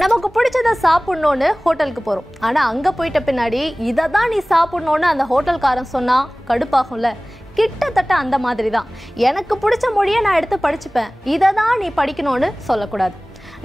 நமக்கு பிடிச்சத சாப்பிடணும்னு ஹோட்டலுக்கு போகிறோம் ஆனால் அங்கே போயிட்ட பின்னாடி இதை தான் நீ சாப்பிடணும்னு அந்த ஹோட்டல்காரன் சொன்னால் கடுப்பாகும்ல? கிட்டத்தட்ட அந்த மாதிரி தான் எனக்கு பிடிச்ச மொழியை நான் எடுத்து படிச்சுப்பேன். இதை தான் நீ படிக்கணும்னு சொல்லக்கூடாது.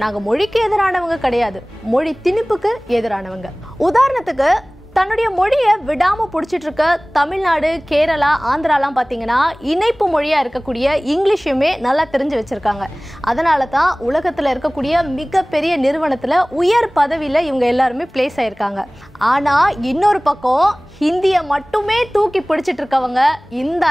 நாங்கள் மொழிக்கு எதிரானவங்க கிடையாது. மொழி திணிப்புக்கு எதிரானவங்க. உதாரணத்துக்கு தன்னுடைய மொழியை விடாமல் பிடிச்சிட்டு இருக்க தமிழ்நாடு கேரளா ஆந்திராலாம் பார்த்தீங்கன்னா இணைப்பு மொழியாக இருக்கக்கூடிய இங்கிலீஷுமே நல்லா தெரிஞ்சு வச்சுருக்காங்க. அதனால தான் உலகத்தில் இருக்கக்கூடிய மிகப்பெரிய நிறுவனத்தில் உயர் பதவியில் இவங்க எல்லாருமே பிளேஸ் ஆகியிருக்காங்க ஆனால் இன்னொரு பக்கம் ஹிந்தியை மட்டுமே தூக்கி பிடிச்சிட்டு இருக்கவங்க இந்த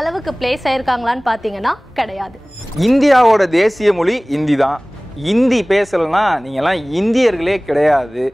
அளவுக்கு பிளேஸ் ஆகியிருக்காங்களான்னு பார்த்தீங்கன்னா கிடையாது. இந்தியாவோட தேசிய மொழி இந்தி தான். இந்தி பேசலைன்னா நீங்கள்லாம் இந்தியர்களே கிடையாது.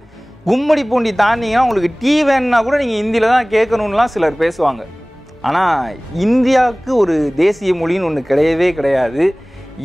கும்மடி பூண்டி தாண்டிங்கன்னா உங்களுக்கு டீ வேணுன்னா கூட நீங்கள் இந்தியில் தான் கேட்கணுன்லாம் சிலர் பேசுவாங்க. ஆனால் இந்தியாவுக்கு ஒரு தேசிய மொழின்னு ஒன்று கிடையவே கிடையாது.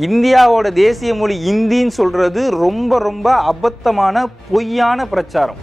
இந்தியாவோட தேசிய மொழி இந்தின்னு சொல்கிறது ரொம்ப ரொம்ப அபத்தமான பொய்யான பிரச்சாரம்.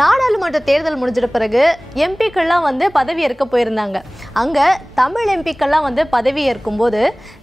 நாடாளுமன்ற தேர்தல் முடிஞ்சிட்ட பிறகு எம்பிக்கள்லாம் வந்து பதவி ஏற்க போயிருந்தாங்க. அங்க தமிழ் எம்பிக்கள்லாம் வந்து பதவி ஏற்கும்போது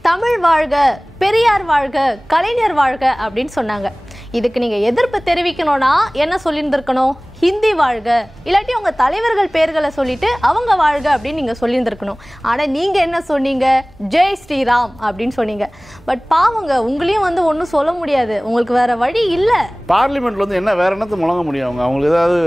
தமிழ் வாழ்க பெரியார் வாழ்க கலைஞர் வாழ்க அப்படின்னு சொன்னாங்க. இதுக்கு நீங்க எதிர்ப்பு தெரிவிக்கணும்னா என்ன சொல்லியிருந்திருக்கணும்? ஹிந்தி வாழ்க. இல்லாட்டி உங்க தலைவர்கள் பேர்களை சொல்லிட்டு அவங்க வாழ்க அப்படின்னு நீங்க சொல்லியிருந்திருக்கணும். ஆனா நீங்க என்ன சொன்னீங்க? ஜெய் ஸ்ரீராம் அப்படின்னு சொன்னீங்க. பட் பாவங்க உங்களையும் வந்து ஒன்றும் சொல்ல முடியாது. உங்களுக்கு வேற வழி இல்லை. பார்லிமெண்ட்ல வந்து என்ன வேற என்னத்தை முழங்க முடியும் அவங்க? அவங்களுக்கு ஏதாவது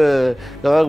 ஏதாவது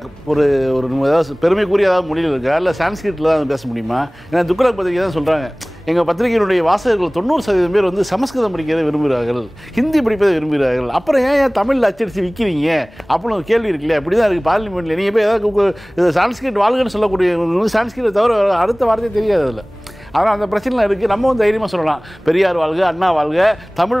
ஒரு ஒரு ஏதாவது பெருமைக்குரிய ஏதாவது மொழியில் இருக்கா? இல்லை சான்ஸ்கிரிட்டில் தான் பேச முடியுமா? ஏன்னா துக்ளக் பத்திரிகை தான் சொல்கிறாங்க எங்கள் பத்திரிகையினுடைய வாசகர்கள் தொண்ணூறு சதவீதம் பேர் வந்து சமஸ்கிருதம் படிக்கிறதை விரும்புகிறார்கள். ஹிந்தி படிப்பதை விரும்புகிறார்கள். அப்புறம் ஏன் ஏன் தமிழில் அச்சடித்து விற்கிறீங்க அப்படின்னு ஒரு கேள்வி இருக்கு இல்லையா அப்படி தான் இருக்குது பார்லிமெண்ட்டில் நீங்கள் போய் ஏதாவது சான்ஸ்கிரிட் வாழ்கன்னு சொல்லக்கூடிய சான்ஸ்கிரிட் தவிர அடுத்த வார்த்தையே தெரியாது அதில். அதனால் அந்த பிரச்சனைலாம் இருக்குது நம்ம வந்து தைரியமாக சொல்லலாம். பெரியார் வாழ்க அண்ணா வாழ்க தமிழ்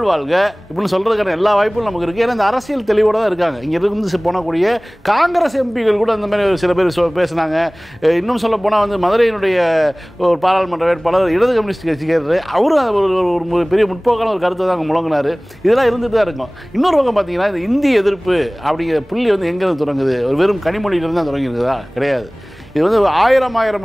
வாழ்க இப்படின்னு சொல்கிறதுக்கான எல்லா வாய்ப்பும் நமக்கு இருக்குது ஏன்னா இந்த அரசியல் தெளிவோடு தான் இருக்காங்க. இங்கே இருந்து போனக்கூடிய காங்கிரஸ் எம்பிகள் கூட அந்த மாதிரி சில பேர் சொ பேசுனாங்க. இன்னும் சொல்ல போனால் வந்து மதுரையினுடைய ஒரு பாராளுமன்ற வேட்பாளர் இடது கம்யூனிஸ்ட் கட்சிக்காரர் அவரும் ஒரு ஒரு- பெரிய முற்போக்கான ஒரு கருத்தை தான் அங்கே முழங்கினார். இதெல்லாம் இருந்துட்டு தான் இருக்கும். இன்னொரு பக்கம் பார்த்தீங்கன்னா இந்த இந்திய எதிர்ப்பு அப்படிங்கிற புள்ளி வந்து எங்கேருந்து தொடங்குது? ஒரு வெறும் கனிமொழியிலிருந்து தான் தொடங்கியிருக்குதா? கிடையாது. இது வந்து ஆயிரம் ஆயிரம்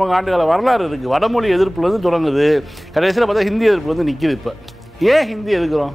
ஆண்டுகால வரலாறு இருக்குது வடமொழி எதிர்ப்புலேருந்து தொடங்குது. கடைசியில் பார்த்தா ஹிந்தி எதிர்ப்பு வந்து நிற்கிது இப்போ. ஏன் ஹிந்தி எதுக்குறோம்?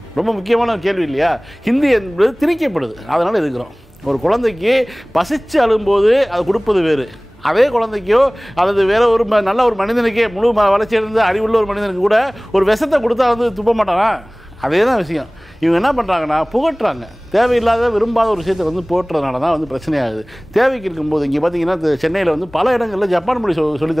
ரொம்ப முக்கியமான கேள்வி இல்லையா? ஹிந்தி என்பது திணிக்கப்படுது. அதனால் எதுக்குறோம்? ஒரு குழந்தைக்கு பசிச்சு அழும்போது அது கொடுப்பது வேறு. அதே குழந்தைக்கோ அல்லது வேற ஒரு ம- நல்ல ஒரு மனிதனுக்கே முழு ம- வளர்ச்சி அடைந்த அறிவுள்ள ஒரு மனிதனுக்கு கூட ஒரு விஷத்தை கொடுத்தா வந்து துப்ப மாட்டானா? அதே தான் விஷயம். இவங்க என்ன பண்ணுறாங்கன்னா புகட்டுறாங்க. தேவையில்லாத விரும்பாத ஒரு விஷயத்தை வந்து போட்டுறதுனால தான் வந்து பிரச்சனையாகுது. தேவைக்கு இருக்கும்போது இங்கே பார்த்தீங்கன்னா சென்னையில் வந்து பல இடங்களில் ஜப்பான் மொழி சொல்லி சொல்லித்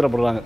தரப்படுறாங்க.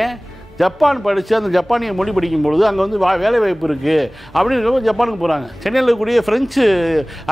ஏன்? ஜப்பான் படித்து அந்த ஜப்பானிய மொழி படிக்கும்பொழுது அங்கே வந்து வா வேலை வாய்ப்பு இருக்குது அப்படின்னு ஜப்பானுக்கு போகிறாங்க சென்னையில் இருக்கக்கூடிய ஃப்ரெஞ்சு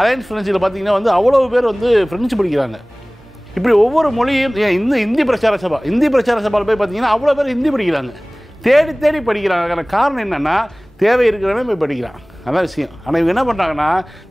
அலையன்ஸ் ஃப்ரெஞ்சில் பார்த்தீங்கன்னா வந்து அவ்வளோ பேர் வந்து ஃப்ரெஞ்சு படிக்கிறாங்க. இப்படி ஒவ்வொரு மொழியும் ஏன் இந்த இந்தி பிரச்சார சபா இந்தி பிரச்சார சபாவில் போய் பார்த்தீங்கன்னா அவ்வளோ பேர் ஹிந்தி படிக்கிறாங்க. தேடி தேடி படிக்கிறாங்க. காரணம் என்னென்னா தேவை இருக்கிறவனே போய் படிக்கிறான். அதான் விஷயம். ஆனால் இவங்க என்ன பண்ணுறாங்கன்னா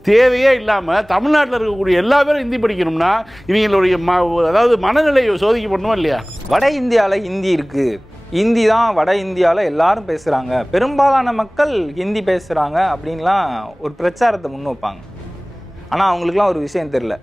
தேவையே இல்லாமல் தமிழ்நாட்டில் இருக்கக்கூடிய எல்லா பேரும் ஹிந்தி படிக்கணும்னா இவங்களுடைய ம அதாவது மனநிலையை சோதிக்கப்படணுமா இல்லையா? வட இந்தியாவில் ஹிந்தி இருக்குது ஹிந்தி தான் வட இந்தியாவில் எல்லாரும் பேசுகிறாங்க பெரும்பாலான மக்கள் ஹிந்தி பேசுகிறாங்க அப்படின்லாம் ஒரு பிரச்சாரத்தை முன் வைப்பாங்க. ஆனால் அவங்களுக்குலாம் ஒரு விஷயம் தெரில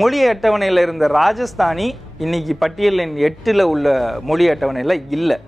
மொழி அட்டவணையில் இருந்த ராஜஸ்தானி இன்னைக்கு பட்டியலின் எட்டில் உள்ள மொழி அட்டவணையில் இல்லை.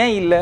ஏன் இல்லை?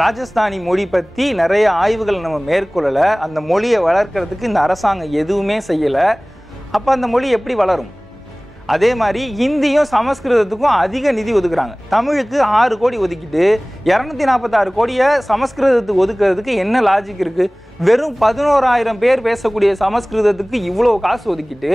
ராஜஸ்தானி மொழி பற்றி நிறைய ஆய்வுகள் நம்ம மேற்கொள்ளலை. அந்த மொழியை வளர்க்கறதுக்கு இந்த அரசாங்கம் எதுவுமே செய்யலை. அப்போ அந்த மொழி எப்படி வளரும்? அதே மாதிரி ஹிந்தியும் சமஸ்கிருதத்துக்கும் அதிக நிதி ஒதுக்குறாங்க. தமிழுக்கு ஆறு கோடி ஒதுக்கிட்டு இரநூத்தி நாற்பத்தாறு கோடியை சமஸ்கிருதத்துக்கு ஒதுக்குறதுக்கு என்ன லாஜிக் இருக்குது வெறும் பதினோராயிரம் பேர் பேசக்கூடிய சமஸ்கிருதத்துக்கு இவ்வளோ காசு ஒதுக்கிட்டு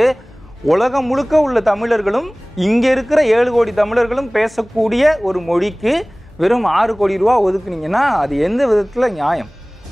உலகம் முழுக்க உள்ள தமிழர்களும் இங்கே இருக்கிற ஏழு கோடி தமிழர்களும் பேசக்கூடிய ஒரு மொழிக்கு வெறும் ஆறு கோடி ரூபா ஒதுக்குனீங்கன்னா அது எந்த விதத்தில் நியாயம்?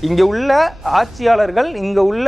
இங்கே உள்ள ஆட்சியாளர்கள் இங்கே உள்ள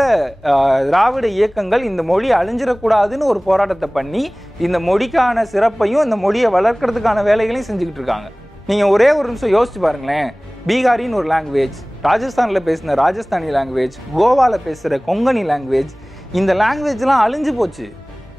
திராவிட இயக்கங்கள் இந்த மொழி அழிஞ்சிடக்கூடாதுன்னு ஒரு போராட்டத்தை பண்ணி இந்த மொழிக்கான சிறப்பையும் இந்த மொழியை வளர்க்கறதுக்கான வேலைகளையும் செஞ்சுக்கிட்டு இருக்காங்க. நீங்கள் ஒரே ஒரு நிமிஷம் யோசிச்சு பாருங்களேன். பீகாரின்னு ஒரு லாங்குவேஜ் ராஜஸ்தானில் பேசின ராஜஸ்தானி லாங்குவேஜ் கோவால பேசுகிற கொங்கணி லாங்குவேஜ் இந்த லாங்குவேஜ்லாம் அழிஞ்சு போச்சு.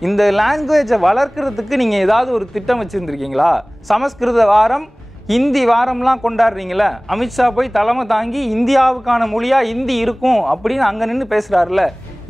இந்த லாங்குவேஜை வளர்க்குறதுக்கு நீங்கள் ஏதாவது ஒரு திட்டம் வச்சுருந்துருக்கீங்களா? சமஸ்கிருத வாரம் ஹிந்தி வாரம்லாம் கொண்டாடுறீங்களே? அமித்ஷா போய் தலைமை தாங்கி இந்தியாவுக்கான மொழியாக ஹிந்தி இருக்கும் அப்படின்னு அங்கே நின்று பேசுகிறாருல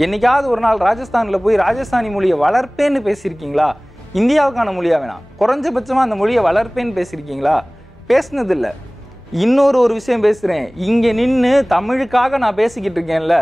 என்னைக்காவது ஒரு நாள் ராஜஸ்தானில் போய் ராஜஸ்தானி மொழியை வளர்ப்பேன்னு பேசியிருக்கீங்களா? இந்தியாவுக்கான மொழியாக வேணாம் குறைஞ்சபட்சமாக அந்த மொழியை வளர்ப்பேன்னு பேசியிருக்கீங்களா? பேசுனதில்லை. இன்னொரு ஒரு விஷயம் பேசுகிறேன் இங்கே நின்று தமிழுக்காக நான் பேசிக்கிட்டு இருக்கேன்ல.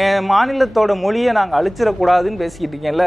என் மாநிலத்தோட மொழியை நாங்கள் அழிச்சிடக்கூடாதுன்னு பேசிக்கிட்டு இருக்கேன்ல.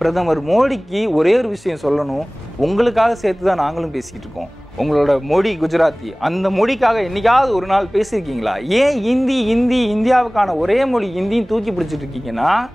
பிரதமர் மோடிக்கு ஒரே ஒரு விஷயம் சொல்லணும். உங்களுக்காக சேர்த்து தான் நாங்களும் பேசிக்கிட்டு இருக்கோம். உங்களோட மொழி குஜராத்தி அந்த மொழிக்காக என்னைக்காவது ஒரு நாள் பேசியிருக்கீங்களா? ஏன் ஹிந்தி ஹிந்தி இந்தியாவுக்கான ஒரே மொழி இந்தியும் தூக்கி பிடிச்சிட்டு இருக்கீங்கன்னா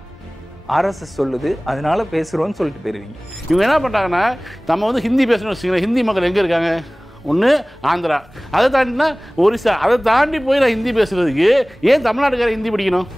அரசு சொல்லுது அதனால பேசுகிறோன்னு சொல்லிட்டு போயிருவீங்க. இவங்க என்ன பண்ணுறாங்கன்னா நம்ம வந்து ஹிந்தி பேசணும்னு வச்சுக்கோங்க ஹிந்தி மக்கள் எங்கே இருக்காங்க? ஒன்று ஆந்திரா. அதை தாண்டினா ஒரிசா. அதை தாண்டி போய் நான் ஹிந்தி பேசுகிறதுக்கு ஏன் தமிழ்நாட்டுக்கார ஹிந்தி படிக்கணும்?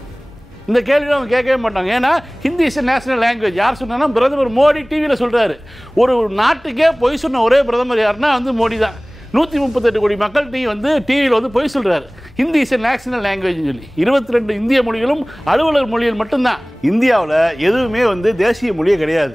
இந்த கேள்வியை அவங்க கேட்கவே மாட்டாங்க. ஏன்னா ஹிந்தி இஸ் நேஷனல் லாங்குவேஜ் யார் சொன்னா பிரதமர் மோடி டிவியில் சொல்கிறாரு ஒரு நாட்டுக்கே பொய் சொன்ன ஒரே பிரதமர் யாருன்னா வந்து மோடி தான். நூற்றி முப்பத்தெட்டு கோடி மக்கள்கிட்டையும் வந்து டிவியில் வந்து பொய் சொல்கிறாரு ஹிந்தி இஸ் நேஷனல் லாங்குவேஜ்னு சொல்லி. இருபத்தி ரெண்டு இந்திய மொழிகளும் அலுவலர் மொழிகள் மட்டும்தான். இந்தியாவில் எதுவுமே வந்து தேசிய மொழியே கிடையாது.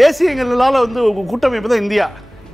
தேசியங்களால் வந்து கூட்டமைப்பு தான் இந்தியா.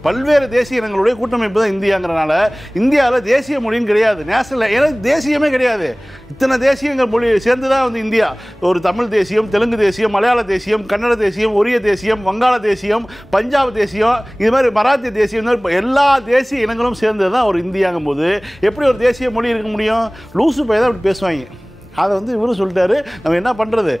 பல்வேறு தேசிய இனங்களுடைய கூட்டமைப்பு தான் இந்தியாங்கிறனால இந்தியாவில் தேசிய மொழின்னு கிடையாது. நேஷனல் ஏன்னா தேசியமே கிடையாது. இத்தனை தேசியங்கள் மொழி சேர்ந்து தான் வந்து இந்தியா. ஒரு தமிழ் தேசியம் தெலுங்கு தேசியம் மலையாள தேசியம் கன்னட தேசியம் ஒரிய தேசியம் வங்காள தேசியம் பஞ்சாப் தேசியம் இது மாதிரி மராத்திய தேசியம் எல்லா தேசிய இனங்களும் சேர்ந்தது தான் ஒரு இந்தியாங்கும் போது எப்படி ஒரு தேசிய மொழி இருக்க முடியும்? லூசு பையன் தான் அப்படி பேசுவாங்க. அதை வந்து இவரும் சொல்லிட்டாரு. நம்ம என்ன பண்ணுறது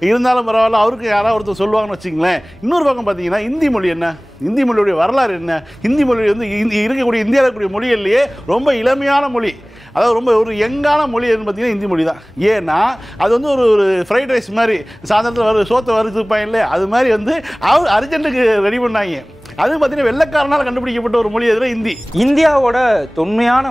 இருந்தாலும் பரவாயில்ல அவருக்கு யாராவது ஒருத்தர் சொல்லுவாங்கன்னு வச்சுங்களேன் இன்னொரு பக்கம் பார்த்தீங்கன்னா இந்தி மொழி என்ன? இந்தி மொழியுடைய வரலாறு என்ன? ஹிந்தி மொழி வந்து இந்தி- இருக்கக்கூடிய இந்தியாவில் இருக்கக்கூடிய மொழிகள்லேயே ரொம்ப இளமையான மொழி. அதாவது ரொம்ப ஒரு யங்கான மொழி பார்த்தீங்கன்னா இந்தி மொழி தான் ஏன்னா அது வந்து ஒரு ஒரு ஃப்ரைட் ரைஸ் மாதிரி சாயந்தரத்தில் வர சோத்தை வறுத்துப்பாங்க இல்லையா? அது மாதிரி வந்து அவர் அர்ஜென்ட்டுக்கு ரெடி பண்ணாங்க. அது பார்த்தீங்கன்னா வெள்ளக்காரனால் கண்டுபிடிக்கப்பட்ட ஒரு மொழி எதிராக இந்தி. இந்தியாவோட தொன்மையான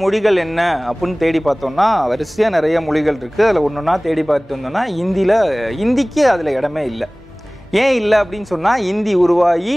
மொழிகள் என்ன அப்படின்னு தேடி பார்த்தோம்னா வரிசையாக நிறைய மொழிகள் இருக்குது அதில் ஒன்றொன்னா தேடி பார்த்து வந்தோம்னா இந்தியில் இந்திக்கு அதில் இடமே இல்லை. ஏன் இல்லை அப்படின்னு சொன்னால் இந்தி உருவாகி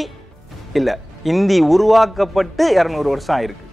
இல்லை. இந்தி உருவாக்கப்பட்டு இரநூறு வருஷம் ஆயிருக்கு.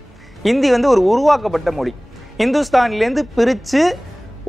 இந்தி வந்து ஒரு உருவாக்கப்பட்ட மொழி. இந்துஸ்தான்லேருந்து பிரித்து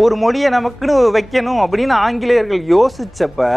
ஒரு மொழியை நமக்குன்னு வைக்கணும் அப்படின்னு ஆங்கிலேயர்கள் யோசித்தப்ப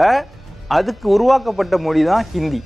அதுக்கு உருவாக்கப்பட்ட மொழி தான் ஹிந்தி.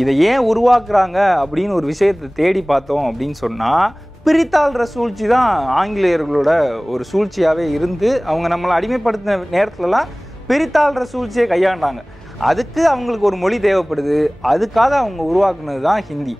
இதை ஏன் உருவாக்குறாங்க அப்படின்னு ஒரு விஷயத்தை தேடி பார்த்தோம் அப்படின்னு சொன்னால் பிரித்தாள்ற சூழ்ச்சி தான் ஆங்கிலேயர்களோட ஒரு சூழ்ச்சியாகவே இருந்து அவங்க நம்மளை அடிமைப்படுத்தின நேரத்துலலாம் பிரித்தாள்ற சூழ்ச்சியை கையாண்டாங்க. அதுக்கு அவங்களுக்கு ஒரு மொழி தேவைப்படுது அதுக்காக அவங்க உருவாக்குனது தான் ஹிந்தி.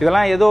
இதெல்லாம் ஏதோ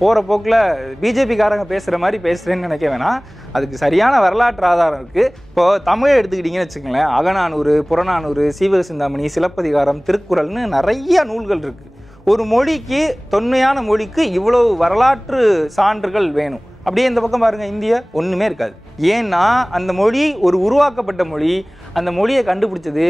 போகிற போக்கில் பிஜேபிக்காரங்க பேசுகிற மாதிரி பேசுகிறேன்னு நினைக்க வேணாம். அதுக்கு சரியான வரலாற்று ஆதாரம் இருக்குது இப்போ தமிழை எடுத்துக்கிட்டிங்கன்னு வச்சுக்கோங்களேன். அகநானூறு புறநானூறு சீவக சிந்தாமணி சிலப்பதிகாரம் திருக்குறள்னு நிறைய நூல்கள் இருக்குது ஒரு மொழிக்கு தொன்மையான மொழிக்கு இவ்வளவு வரலாற்று சான்றுகள் வேணும். அப்படியே இந்த பக்கம் பாருங்க இந்தியா ஒன்றுமே இருக்காது. ஏன்னா அந்த மொழி ஒரு உருவாக்கப்பட்ட மொழி. அந்த மொழியை கண்டுபிடிச்சது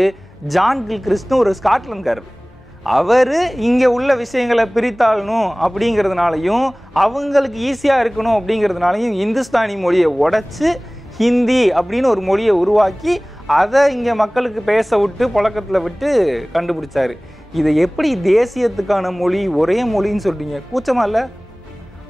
ஜான் கில் கிறிஸ்னு ஒரு ஸ்காட்லாந்துக்காரர். அவர் இங்கே உள்ள விஷயங்களை பிரித்தாளணும் அப்படிங்கிறதுனாலையும் அவங்களுக்கு ஈஸியாக இருக்கணும் அப்படிங்கிறதுனாலையும் இந்துஸ்தானி மொழியை உடச்சி ஹிந்தி அப்படின்னு ஒரு மொழியை உருவாக்கி அதை இங்கே மக்களுக்கு பேச விட்டு புழக்கத்தில் விட்டு கண்டுபிடிச்சார். இதை எப்படி தேசியத்துக்கான மொழி ஒரே மொழின்னு சொல்கிறீங்க கூச்சமாக இல்லை?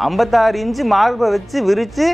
ஐம்பத்தாறு இன்ச்சு மார்பை வச்சு விரித்து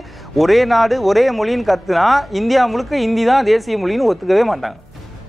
ஒரே நாடு ஒரே மொழின்னு கத்துனா இந்தியா முழுக்க ஹிந்தி தான் தேசிய மொழின்னு ஒத்துக்கவே மாட்டாங்க.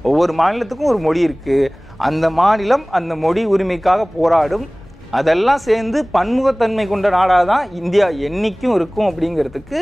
ஒவ்வொரு மாநிலத்துக்கும் ஒரு மொழி இருக்குது அந்த மாநிலம் அந்த மொழி உரிமைக்காக போராடும். அதெல்லாம் சேர்ந்து பன்முகத்தன்மை கொண்ட நாடாக தான் இந்தியா என்றைக்கும் இருக்கும் அப்படிங்கிறதுக்கு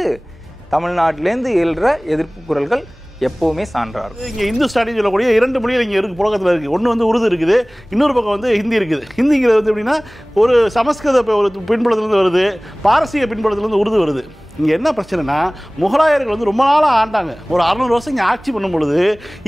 தமிழ்நாட்டிலேருந்து எழுற எதிர்ப்பு குரல்கள் எப்போவுமே சான்றார் இங்கே இங்கே இந்துஸ்தானி சொல்லக்கூடிய இரண்டு மொழிகள் இங்கே இருக்கு புழக்கத்தில் இருக்குது ஒன்று வந்து உருது இருக்குது இன்னொரு பக்கம் வந்து ஹிந்தி இருக்குது. ஹிந்திங்கிறது வந்து எப்படின்னா ஒரு சமஸ்கிருத ஒரு பின்புலத்துலேருந்து வருது பாரசீக பின்புலத்துலேருந்து உருது வருது. இங்கே என்ன பிரச்சனைனா முகலாயர்கள் வந்து ரொம்ப நாளாக ஆண்டாங்க. ஒரு அறுநூறு வருஷம் இங்கே ஆட்சி பண்ணும் பொழுது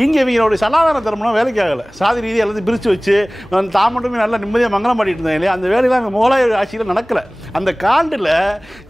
இங்கே இவங்களுடைய சனாதன தர்மம்லாம் வேலைக்கு ஆகலை. சாதி ரீதியாக எல்லாத்தையும் பிரித்து வச்சு அஹ் தான் மட்டுமே நல்லா நிம்மதியாக மங்களம் பாடிட்டு இருந்தாங்க இல்லையா? அந்த வேலையெல்லாம் இங்கே முகலாயர் ஆட்சியில் நடக்கலை. அந்த காண்டில்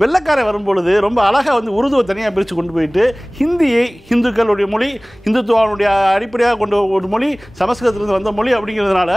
வெள்ளைக்காரன் வரும்பொழுது ரொம்ப அழகாக வந்து உருதுவை தனியாக பிரித்து கொண்டு போயிட்டு ஹிந்தியை இந்துக்களுடைய மொழி இந்துத்துவனுடைய அடிப்படையாக கொண்டு ஒரு மொழி சமஸ்கிருதத்திலிருந்து வந்த மொழி அப்படிங்கிறதுனால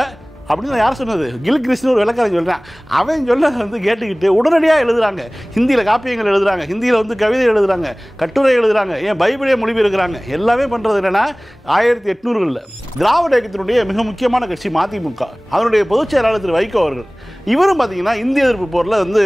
அப்படின்னு யார் சொன்னது? கில் கிருஷ்ணன் ஒரு விளக்காரன் சொல்கிறான் அவன் சொல்ல வந்து கேட்டுக்கிட்டு உடனடியாக எழுதுறாங்க. ஹிந்தியில் காப்பியங்கள் எழுதுறாங்க. ஹிந்தியில் வந்து கவிதை எழுதுறாங்க. கட்டுரை எழுதுறாங்க. ஏன் பைபிளே மொழிபெயர்க்கிறாங்க. எல்லாமே பண்ணுறது என்னன்னா ஆயிரத்தி எட்நூறுகளில் திராவிட இயக்கத்தினுடைய மிக முக்கியமான கட்சி மதிமுக. அதனுடைய பொதுச் செயலாளர் திரு வைகோ அவர்கள். இவரும் பார்த்தீங்கன்னா இந்திய எதிர்ப்பு போரில் வந்து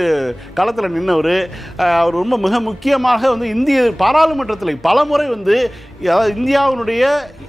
களத்தில் நின்றவர் அவர் ரொம்ப மிக முக்கியமாக வந்து இந்திய பாராளுமன்றத்தில் பல முறை வந்து அதாவது இந்தியாவினுடைய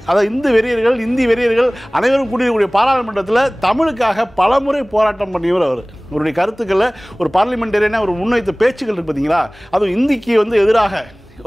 அதாவது இந்து வெறியர்கள் இந்தி வெறியர்கள் அனைவரும் கூடியிருக்கக்கூடிய பாராளுமன்றத்தில் தமிழுக்காக பல முறை போராட்டம் பண்ணியவர் அவர். அவருடைய கருத்துக்களை ஒரு பார்லிமெண்டேரியனாக ஒரு முன்வைத்த பேச்சுக்கள் இருக்கு பார்த்தீங்களா? அதுவும் இந்திக்கு வந்து எதிராக.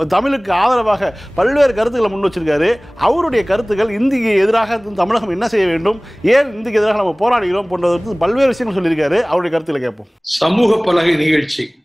தமிழுக்கு ஆதரவாக பல்வேறு கருத்துக்களை முன் வச்சிருக்காரு. அவருடைய கருத்துக்கள் இந்திக்கு எதிராக தமிழகம் என்ன செய்ய வேண்டும்? ஏன் இந்திக்கு எதிராக நம்ம போராடுகிறோம் போன்றது பல்வேறு விஷயங்கள் சொல்லியிருக்காரு. அவருடைய கருத்துல கேட்போம். சமூக பலகை நிகழ்ச்சி.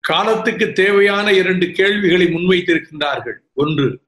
காலத்துக்கு தேவையான இரண்டு கேள்விகளை முன்வைத்திருக்கின்றார்கள். ஒன்று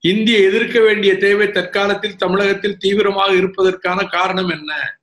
இந்தியை எதிர்க்க வேண்டிய தேவை தற்காலத்தில் தமிழகத்தில் தீவிரமாக இருப்பதற்கான காரணம் என்ன?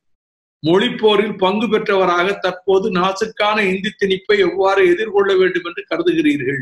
மொழிப்போரில் பங்கு பெற்றவராக தற்போது நாசுக்கான இந்தி திணிப்பை எவ்வாறு எதிர்கொள்ள வேண்டும் என்று கருதுகிறீர்கள்?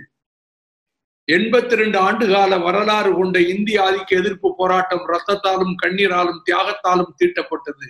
எண்பத்தி ரெண்டு ஆண்டுகால வரலாறு கொண்ட இந்திய ஆதிக்க எதிர்ப்பு போராட்டம் ரத்தத்தாலும் கண்ணீராலும் தியாகத்தாலும் தீட்டப்பட்டது.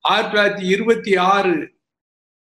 ஆயிரத்தி தொள்ளாயிரத்தி இருபத்தி ஆறு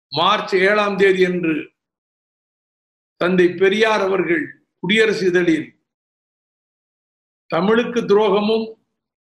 மார்ச் ஏழாம் தேதி அன்று தந்தை பெரியார் அவர்கள் குடியரசு இதழில் தமிழுக்கு துரோகமும்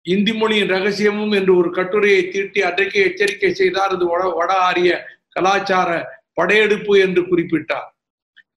இந்தி மொழியின் ரகசியமும் என்று ஒரு கட்டுரையை தீட்டி அன்றைக்கு எச்சரிக்கை செய்தார். அது வட வட ஆரிய கலாச்சார படையெடுப்பு என்று குறிப்பிட்டார்.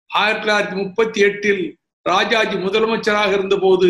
ஆயிரத்தி தொள்ளாயிரத்தி முப்பத்தி எட்டில் ராஜாஜி முதலமைச்சராக இருந்தபோது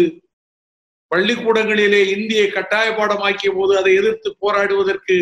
பள்ளிக்கூடங்களிலே இந்தியை கட்டாய பாடமாக்கிய போது அதை எதிர்த்து போராடுவதற்கு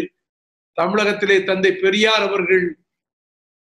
தமிழகத்திலே தந்தை பெரியார் அவர்கள்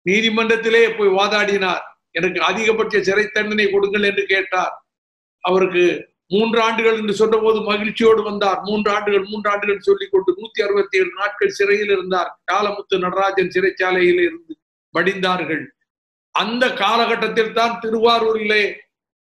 நீதிமன்றத்திலே போய் வாதாடினார். எனக்கு அதிகபட்ச சிறை தண்டனை கொடுங்கள் என்று கேட்டார். அவருக்கு மூன்று ஆண்டுகள் என்று சொன்னபோது மகிழ்ச்சியோடு வந்தார். மூன்று ஆண்டுகள் மூன்று ஆண்டுகள் சொல்லிக் கொண்டு நூத்தி அறுபத்தி ஏழு நாட்கள் சிறையில் இருந்தார். காலமுத்து நடராஜன் சிறைச்சாலையில் இருந்து மடிந்தார்கள். அந்த காலகட்டத்தில் தான் திருவாரூரிலே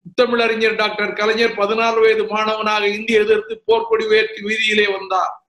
முத்தமிழறிஞர் டாக்டர் கலைஞர் பதினாலு வயது மாணவனாக இந்திய எதிர்த்து போர்க்கொடி உயர்த்தி வீதியிலே வந்தார்.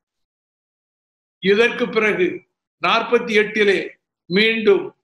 இதற்கு பிறகு நாற்பத்தி எட்டிலே மீண்டும்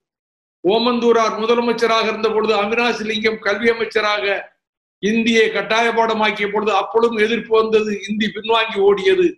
ஓமந்தூரார் முதலமைச்சராக இருந்த பொழுது அவினாசி லிங்கம் கல்வி அமைச்சராக இந்தியை கட்டாய பாடமாக்கிய பொழுது அப்பொழுதும் எதிர்ப்பு வந்தது இந்தி பின்வாங்கி ஓடியது.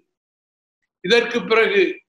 இதற்கு பிறகு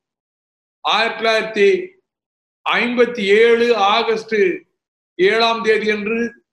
ஆயிரத்தி தொள்ளாயிரத்தி ஐம்பத்தி ஏழு ஆகஸ்ட் ஏழாம் தேதி அன்று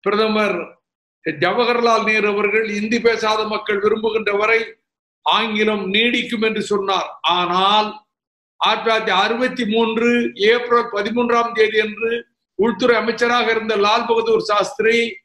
பிரதமர் ஜவஹர்லால் நேரு அவர்கள் இந்தி பேசாத மக்கள் விரும்புகின்ற வரை ஆங்கிலம் நீடிக்கும் என்று சொன்னார். ஆனால் ஆயிரத்தி தொள்ளாயிரத்தி அறுபத்தி மூன்று ஏப்ரல் பதிமூன்றாம் தேதி அன்று உள்துறை அமைச்சராக இருந்த லால் பகதூர் சாஸ்திரி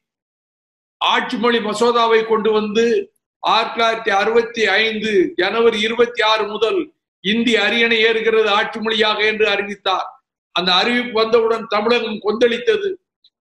ஆட்சி மொழி மசோதாவை கொண்டு வந்து ஆயிரத்தி தொள்ளாயிரத்தி அறுபத்தி ஐந்து ஜனவரி இருபத்தி ஆறு முதல் இந்தி அரியணை ஏறுகிறது ஆட்சி மொழியாக என்று அறிவித்தார். அந்த அறிவிப்பு வந்தவுடன் தமிழகம் கொந்தளித்தது.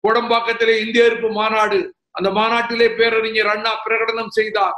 கோடம்பாக்கத்திலே இந்திய எதிர்ப்பு மாநாடு அந்த மாநாட்டிலே பேரறிஞர் அண்ணா பிரகடனம் செய்தார்.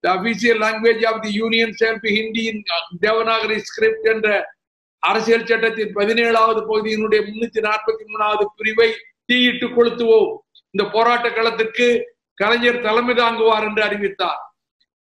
The official language of the union shall be Hindi in Devanagari script என்ற அரசியல் சட்டத்தின் பதினேழாவது பகுதியினுடைய முன்னூத்தி நாற்பத்தி மூணாவது பிரிவை தீயிட்டு கொளுத்துவோம். இந்த போராட்ட களத்திற்கு கலைஞர் தலைமை தாங்குவார் என்று அறிவித்தார்.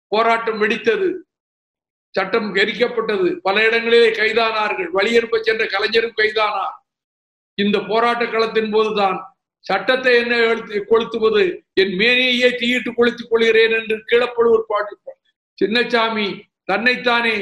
போராட்டம் வெடித்தது. சட்டம் எரிக்கப்பட்டது. பல இடங்களிலே கைதானார்கள். வழியெடுப்ப சென்ற கலைஞரும் கைதானார். இந்த போராட்ட களத்தின் போதுதான் சட்டத்தை என்ன எழுத்து கொளுத்துவது? என் மேனியையே தீயிட்டு கொளுத்திக் கொள்கிறேன் என்று கீழப்படுவர் பாட்டு சின்னசாமி தன்னைத்தானே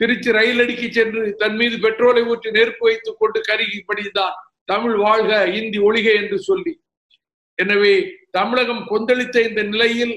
திருச்சி ரயில் அடிக்கு சென்று தன் மீது பெட்ரோலை ஊற்றி நெருப்பு வைத்துக் கொண்டு கருகி படித்தான் தமிழ் வாழ்க இந்தி ஒழிக என்று சொல்லி. எனவே தமிழகம் கொந்தளித்த இந்த நிலையில்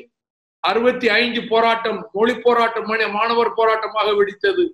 அறுபத்தி ஐந்து போராட்டம் மொழி போராட்டம் மாணவர் போராட்டமாக வெடித்தது.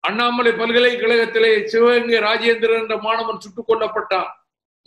அண்ணாமலை பல்கலைக்கழகத்திலே சிவகங்கை ராஜேந்திரன் என்ற மாணவன் சுட்டுக் கொல்லப்பட்டான்.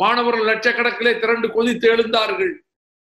மாணவர்கள் லட்சக்கணக்கிலே திரண்டு கொதித்து எழுந்தார்கள்.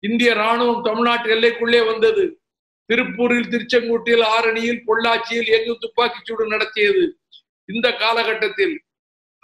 இந்திய ராணுவம் தமிழ்நாட்டு எல்லைக்குள்ளே வந்தது. திருப்பூரில் திருச்செங்கோட்டில் ஆரணியில் பொள்ளாச்சியில் எங்கும் துப்பாக்கிச் சூடு நடத்தியது. இந்த காலகட்டத்தில்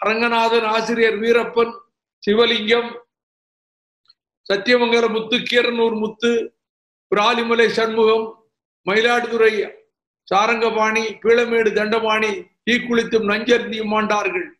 அரங்கநாதன் ஆசிரியர் வீரப்பன் சிவலிங்கம் சத்தியமங்கல முத்து கீரனூர் முத்து பிராலிமலை சண்முகம் மயிலாடுதுறை சாரங்கபாணி பீளமேடு தண்டபாணி தீக்குளித்தும் நஞ்சர் மாண்டார்கள்.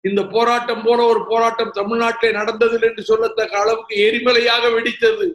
இந்த போராட்டம் போல ஒரு போராட்டம் தமிழ்நாட்டிலே நடந்ததில் என்று சொல்லத்தக்க அளவுக்கு எரிமலையாக வெடித்தது.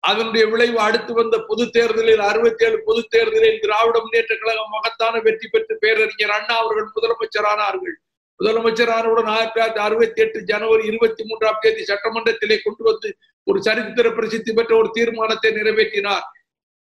அதனுடைய விளைவு அடுத்து வந்த பொது தேர்தலில் அறுபத்தி ஏழு பொது தேர்தலில் திராவிட முன்னேற்ற கழகம் மகத்தான வெற்றி பெற்று பேரறிஞர் அண்ணா அவர்கள் முதலமைச்சரானார்கள். முதலமைச்சரானவுடன் ஆயிரத்தி தொள்ளாயிரத்தி அறுபத்தி எட்டு ஜனவரி இருபத்தி மூன்றாம் தேதி சட்டமன்றத்திலே கொண்டு வந்து ஒரு சரித்திர பிரசித்தி பெற்ற ஒரு தீர்மானத்தை நிறைவேற்றினார்.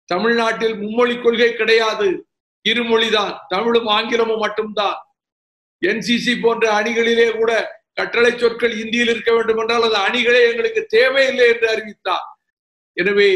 தமிழ்நாட்டில் மும்மொழி கொள்கை கிடையாது. இருமொழிதான். தமிழும் ஆங்கிலமும் மட்டும்தான். என்சிசி போன்ற அணிகளிலே கூட கட்டளை சொற்கள் இந்தியில் இருக்க வேண்டும் என்றால் அது அணிகளே எங்களுக்கு தேவையில்லை என்று அறிவித்தார். எனவே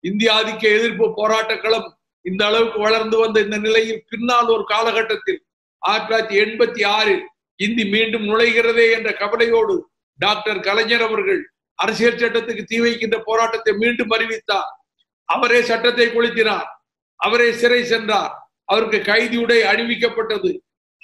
இந்திய ஆதிக்க எதிர்ப்பு போராட்ட களம் இந்த அளவுக்கு வளர்ந்து வந்த இந்த நிலையில் பின்னால் ஒரு காலகட்டத்தில் ஆயிரத்தி தொள்ளாயிரத்தி எண்பத்தி ஆறில் இந்தி மீண்டும் நுழைகிறதே என்ற கவலையோடு டாக்டர் கலைஞர் அவர்கள் அரசியல் சட்டத்துக்கு தீ வைக்கின்ற போராட்டத்தை மீண்டும் அறிவித்தார். அவரே சட்டத்தை கொளுத்தினார். அவரே சிறை சென்றார். அவருக்கு கைதி உடை அணிவிக்கப்பட்டது.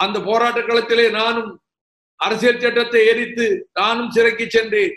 அந்த போராட்ட களத்திலே நானும் அரசியல் சட்டத்தை எரித்து நானும் சிறைக்கு சென்றேன்.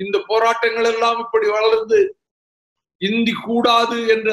இந்த போராட்டங்கள் எல்லாம் இப்படி வளர்ந்து இந்தி கூடாது என்ற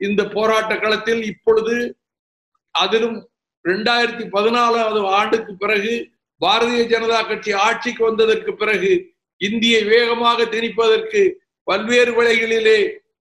இந்த போராட்ட களத்தில் இப்பொழுது அதிலும் இரண்டாயிரத்தி பதினாலாவது ஆண்டுக்கு பிறகு பாரதிய ஜனதா கட்சி ஆட்சிக்கு வந்ததற்கு பிறகு இந்தியை வேகமாக திணிப்பதற்கு பல்வேறு வழிகளிலே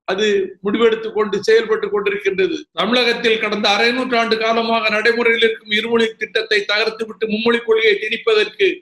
அது முடிவெடுத்துக் கொண்டு செயல்பட்டு கொண்டிருக்கின்றது. தமிழகத்தில் கடந்த அரை நூற்றாண்டு காலமாக நடைமுறையில் இருக்கும் இருமொழி திட்டத்தை தகர்த்துவிட்டு மும்மொழி கொள்கையை திணிப்பதற்கு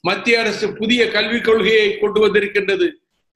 மத்திய அரசு புதிய கல்விக் கொள்கையை கொண்டு வந்திருக்கின்றது.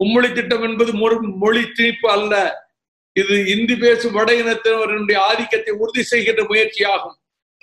மும்மொழி திட்டம் என்பது மொழி- மொழி திணிப்பு அல்ல. இது இந்தி பேசும் வட இனத்தினருடைய ஆதிக்கத்தை உறுதி செய்கின்ற முயற்சியாகும்.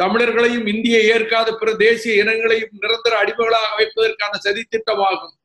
தமிழர்களையும் இந்தியை ஏற்காத பிற தேசிய இனங்களையும் நிரந்தர அடிமைகளாக வைப்பதற்கான சதித்திட்டமாகும்.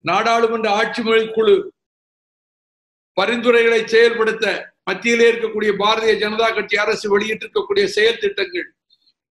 நாடாளுமன்ற ஆட்சி மொழி குழு பரிந்துரைகளை செயல்படுத்த மத்தியிலே இருக்கக்கூடிய பாரதிய ஜனதா கட்சி அரசு வெளியிட்டிருக்கக்கூடிய செயல் திட்டங்கள்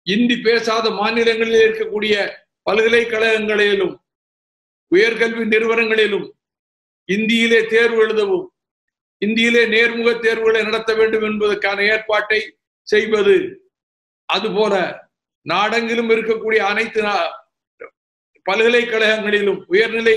இந்தி பேசாத மாநிலங்களில் இருக்கக்கூடிய பல்கலைக்கழகங்களிலும் உயர்கல்வி நிறுவனங்களிலும் இந்தியிலே தேர்வு எழுதவும் இந்தியிலே நேர்முக தேர்வுகளை நடத்த வேண்டும் என்பதற்கான ஏற்பாட்டை செய்வது அதுபோல நாடெங்கிலும் இருக்கக்கூடிய அனைத்து நா- பல்கலைக்கழகங்களிலும் உயர்நிலை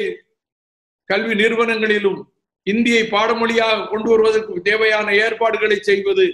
கல்வி நிறுவனங்களிலும் இந்தியை பாடமொழியாக கொண்டு வருவதற்கு தேவையான ஏற்பாடுகளை செய்வது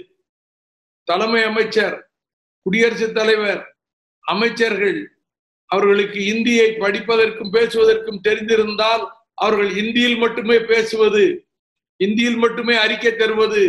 தலைமை அமைச்சர் குடியரசுத் தலைவர் அமைச்சர்கள் அவர்களுக்கு இந்தியை படிப்பதற்கும் பேசுவதற்கும் தெரிந்திருந்தால் அவர்கள் இந்தியில் மட்டுமே பேசுவது இந்தியில் மட்டுமே அறிக்கை தருவது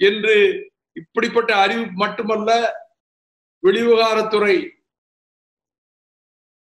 என்று இப்படிப்பட்ட அறிவு மட்டுமல்ல வெளிவிவகாரத்துறை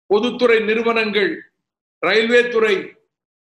பொதுத்துறை நிறுவனங்கள் ரயில்வே துறை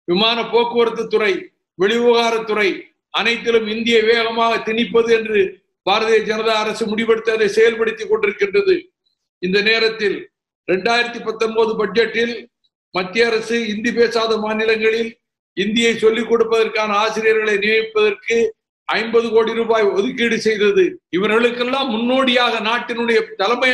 விமான போக்குவரத்து துறை வெளிவிவகாரத்துறை அனைத்திலும் இந்தியை வேகமாக திணிப்பது என்று பாரதிய ஜனதா அரசு முடிவெடுத்து அதை செயல்படுத்திக் கொண்டிருக்கின்றது. இந்த நேரத்தில் இரண்டாயிரத்தி பத்தொன்பது பட்ஜெட்டில் மத்திய அரசு இந்தி பேசாத மாநிலங்களில் இந்தியை சொல்லிக் கொடுப்பதற்கான ஆசிரியர்களை நியமிப்பதற்கு ஐம்பது கோடி ரூபாய் ஒதுக்கீடு செய்தது. இவர்களுக்கெல்லாம் முன்னோடியாக நாட்டினுடைய தலைமை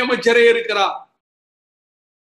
அமைச்சரே இருக்கிறார்.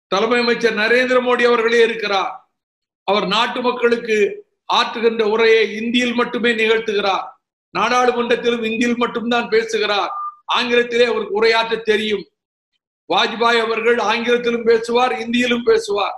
தலைமை அமைச்சர் நரேந்திர மோடி அவர்களே இருக்கிறார். அவர் நாட்டு மக்களுக்கு ஆற்றுகின்ற உரையை இந்தியில் மட்டுமே நிகழ்த்துகிறார். நாடாளுமன்றத்திலும் இந்தியில் மட்டும்தான் பேசுகிறார். ஆங்கிலத்திலே அவருக்கு உரையாற்ற தெரியும். வாஜ்பாய் அவர்கள் ஆங்கிலத்திலும் பேசுவார் இந்தியிலும் பேசுவார்.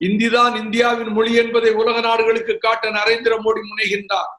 இந்திதான் இந்தியாவின் மொழி என்பதை உலக நாடுகளுக்கு காட்ட நரேந்திர மோடி முனைகின்றார்.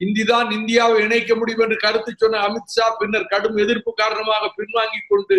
இந்திதான் இந்தியாவை இணைக்க முடியும் என்று கருத்து சொன்ன அமித்ஷா பின்னர் கடும் எதிர்ப்பு காரணமாக பின்வாங்கி கொண்டு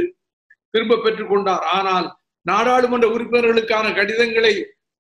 திரும்ப பெற்றுக் கொண்டார். ஆனால் நாடாளுமன்ற உறுப்பினர்களுக்கான கடிதங்களை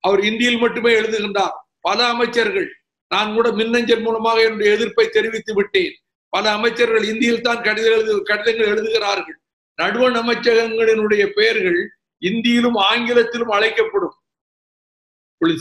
அவர் இந்தியில் மட்டுமே எழுதுகின்றார். பல அமைச்சர்கள் நான் கூட மின்னஞ்சல் மூலமாக என்னுடைய எதிர்ப்பை தெரிவித்து விட்டேன். பல அமைச்சர்கள் இந்தியில் தான் கடிதம் எழுது கடிதங்கள் எழுதுகிறார்கள். நடுவண் அமைச்சகங்களினுடைய பெயர்கள் இந்தியிலும் ஆங்கிலத்திலும் அழைக்கப்படும்.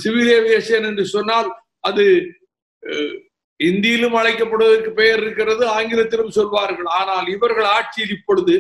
சிவில் ஏவியேஷன் என்று சொன்னால் அது அஹ், இந்தியிலும் அழைக்கப்படுவதற்கு பெயர் இருக்கிறது ஆங்கிலத்திலும் சொல்வார்கள். ஆனால் இவர்கள் ஆட்சியில் இப்பொழுது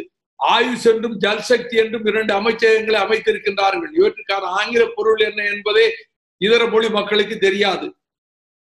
ஆயுஷ் என்றும் ஜல்சக்தி என்றும் இரண்டு அமைச்சகங்களை அமைத்திருக்கின்றார்கள். இவற்றுக்கான ஆங்கில பொருள் என்ன என்பதே இதர மொழி மக்களுக்கு தெரியாது.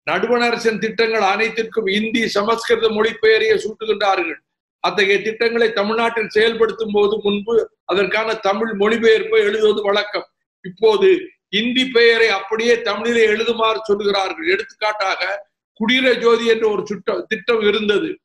நடுவண் அரசின் திட்டங்கள் அனைத்திற்கும் இந்தி சமஸ்கிருத மொழி பெயரையே சூட்டுகின்றார்கள். அத்தகைய திட்டங்களை தமிழ்நாட்டில் செயல்படுத்தும் போது முன்பு அதற்கான தமிழ் மொழிபெயர்ப்பை எழுதுவது வழக்கம். இப்போது இந்தி பெயரை அப்படியே தமிழிலே எழுதுமாறு சொல்லுகிறார்கள். எடுத்துக்காட்டாக குடிர ஜோதி என்ற ஒரு சுட்ட திட்டம் இருந்தது.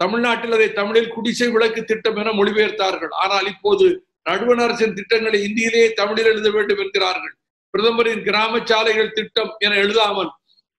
தமிழ்நாட்டில் அதை தமிழில் குடிசை விளக்கு திட்டம் என மொழிபெயர்த்தார்கள். ஆனால் இப்போது நடுவண் அரசின் திட்டங்களை இந்தியிலேயே தமிழில் எழுத வேண்டும் என்கிறார்கள். பிரதமரின் கிராம சாலைகள் திட்டம் என எழுதாமல்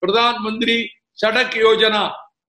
பிரதான் மந்திரி சடக் யோஜனா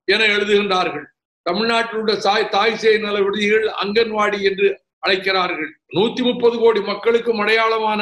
என எழுதுகின்றார்கள். தமிழ்நாட்டில் உள்ள சாய் தாய் சேய் நல விடுதிகள் அங்கன்வாடி என்று அழைக்கிறார்கள். நூத்தி முப்பது கோடி மக்களுக்கும் அடையாளமான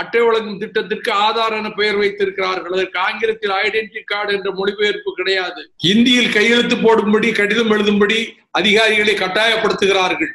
அட்டை வழங்கும் திட்டத்திற்கு ஆதார் என பெயர் வைத்திருக்கிறார்கள். அதற்கு ஆங்கிலத்தில் ஐடென்டி கார்டு என்ற மொழிபெயர்ப்பு கிடையாது. இந்தியில் கையெழுத்து போடும்படி கடிதம் எழுதும்படி அதிகாரிகளை கட்டாயப்படுத்துகிறார்கள்.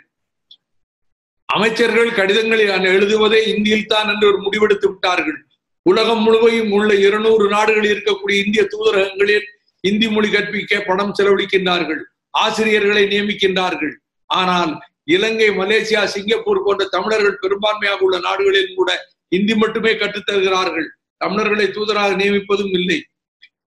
அமைச்சர்கள் கடிதங்களில் எழுதுவதே இந்தியில் தான் என்று ஒரு முடிவெடுத்து விட்டார்கள். உலகம் முழுவதும் உள்ள இருநூறு நாடுகளில் இருக்கக்கூடிய இந்திய தூதரகங்களில் இந்தி மொழி கற்பிக்க பணம் செலவழிக்கின்றார்கள். ஆசிரியர்களை நியமிக்கின்றார்கள். ஆனால் இலங்கை மலேசியா சிங்கப்பூர் போன்ற தமிழர்கள் பெரும்பான்மையாக உள்ள நாடுகளில் கூட இந்தி மட்டுமே கற்றுத்தருகிறார்கள். தமிழர்களை தூதராக நியமிப்பதும் இல்லை.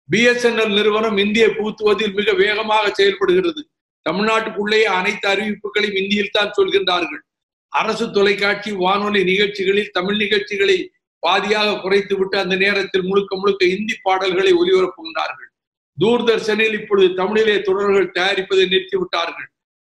பிஎஸ்என்எல் நிறுவனம் இந்தியை புகுத்துவதில் மிக வேகமாக செயல்படுகிறது. தமிழ்நாட்டுக்குள்ளேயே அனைத்து அறிவிப்புகளையும் இந்தியில் தான் சொல்கின்றார்கள். அரசு தொலைக்காட்சி வானொலி நிகழ்ச்சிகளில் தமிழ் நிகழ்ச்சிகளை பாதியாக குறைத்துவிட்டு அந்த நேரத்தில் முழுக்க முழுக்க இந்தி பாடல்களை ஒலிபரப்புகின்றார்கள் தூர்தர்ஷனில் இப்பொழுது தமிழிலே தொடர்கள் தயாரிப்பதை நிறுத்திவிட்டார்கள்.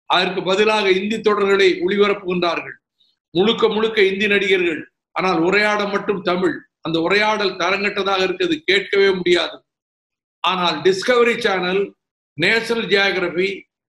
அதற்கு பதிலாக இந்தி தொடர்களை ஒளிபரப்புகின்றார்கள் முழுக்க முழுக்க இந்தி நடிகர்கள் ஆனால் உரையாடல் மட்டும் தமிழ். அந்த உரையாடல் தரங்கட்டதாக இருக்கிறது கேட்கவே முடியாது. ஆனால் Discovery channel National Geographic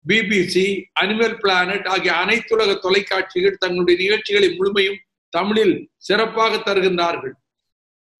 BBC Animal Planet ஆகிய அனைத்துலக தொலைக்காட்சிகள் தங்களுடைய நிகழ்ச்சிகளை முழுமையும் தமிழில் சிறப்பாக தருகின்றார்கள்.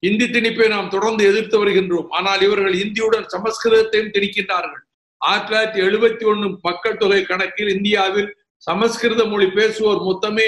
இந்தி திணிப்பை நாம் தொடர்ந்து எதிர்த்து வருகின்றோம். ஆனால் இவர்கள் இந்தியுடன் சமஸ்கிருதத்தையும் திணிக்கின்றார்கள். ஆயிரத்தி தொள்ளாயிரத்தி எழுபத்தி ஒண்ணு மக்கள் தொகை கணக்கில் இந்தியாவில் சமஸ்கிருத மொழி பேசுவோர் மொத்தமே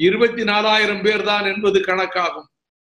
இருபத்தி நாலாயிரம் பேர் தான் என்பது கணக்காகும்.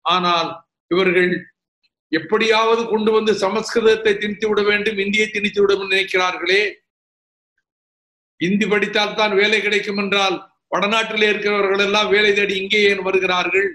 ஆனால் இவர்கள் எப்படியாவது கொண்டு வந்து சமஸ்கிருதத்தை திணித்து விட வேண்டும் இந்தியை திணித்து விட நினைக்கிறார்களே. இந்தி படித்தால் தான் வேலை கிடைக்கும் என்றால் வடநாட்டில் இருக்கிறவர்கள் எல்லாம் வேலை தேடி இங்கே ஏன் வருகிறார்கள்?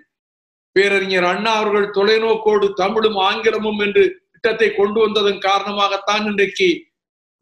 பேரறிஞர் அண்ணா அவர்கள் தொலைநோக்கோடு தமிழும் ஆங்கிலமும் என்று திட்டத்தை கொண்டு வந்ததன் காரணமாகத்தான் இன்றைக்கு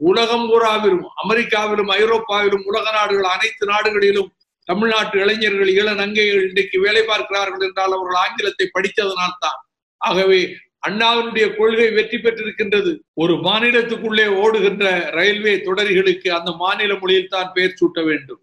உலகம் பூராவிலும் அமெரிக்காவிலும் ஐரோப்பாவிலும் உலக நாடுகள் அனைத்து நாடுகளிலும் தமிழ்நாட்டு இளைஞர்கள் இள நங்கைகள் இன்றைக்கு வேலை பார்க்கிறார்கள் என்றால் அவர்கள் ஆங்கிலத்தை படித்ததனால் தான் ஆகவே அண்ணாவினுடைய கொள்கை வெற்றி பெற்றிருக்கின்றது. ஒரு மாநிலத்துக்குள்ளே ஓடுகின்ற ரயில்வே தொடரிகளுக்கு அந்த மாநில மொழியில் தான் பெயர் சூட்ட வேண்டும்.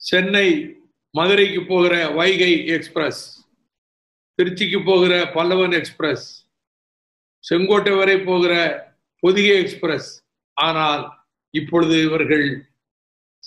சென்னை மதுரைக்கு போகிற வைகை எக்ஸ்பிரஸ் திருச்சிக்கு போகிற பல்லவன் எக்ஸ்பிரஸ் செங்கோட்டை வரை போகிற பொதிகை எக்ஸ்பிரஸ். ஆனால் இப்பொழுது இவர்கள்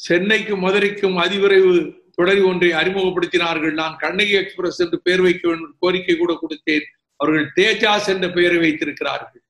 சென்னைக்கும் மதுரைக்கும் அதிவிரைவு தொடரி ஒன்றை அறிமுகப்படுத்தினார்கள். நான் கண்ணகி எக்ஸ்பிரஸ் என்று பெயர் வைக்க வேண்டும் கோரிக்கை கூட கொடுத்தேன். அவர்கள் தேஜாஸ் என்ற பெயரை வைத்திருக்கிறார்கள்.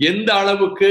எந்த அளவுக்கு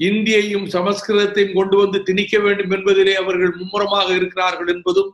இந்தியையும் சமஸ்கிருதத்தையும் கொண்டு வந்து திணிக்க வேண்டும் என்பதிலே அவர்கள் மும்முரமாக இருக்கிறார்கள் என்பதும்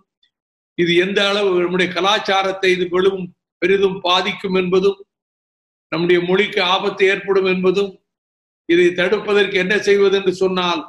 இது எந்த அளவு நம்முடைய கலாச்சாரத்தை இது வெளும் பெரிதும் பாதிக்கும் என்பதும் நம்முடைய மொழிக்கு ஆபத்து ஏற்படும் என்பதும் இதை தடுப்பதற்கு என்ன செய்வது என்று சொன்னால்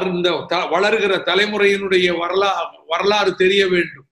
இந்த வளர்கிற தலைமுறையினுடைய வரலா வரலாறு தெரிய வேண்டும்.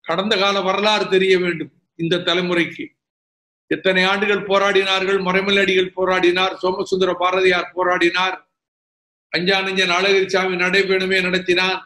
கடந்த கால வரலாறு தெரிய வேண்டும் இந்த தலைமுறைக்கு. எத்தனை ஆண்டுகள் போராடினார்கள் மறைமலடிகள் போராடினார் சோமசுந்தர பாரதியார் போராடினார். அஞ்சானஞ்சன் அழகிரிசாமி நடைபெணுமே நடத்தினார்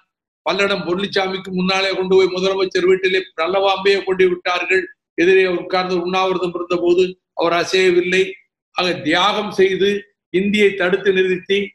பல்லடம் பொருளிச்சாமிக்கு முன்னாலே கொண்டு போய் முதலமைச்சர் வீட்டிலே நல்லவாம்பையை கொண்டு விட்டார்கள். எதிரே உட்கார்ந்து உண்ணாவிரதம் இருந்த போது அவர் அசையவில்லை. ஆக தியாகம் செய்து இந்தியை தடுத்து நிறுத்தி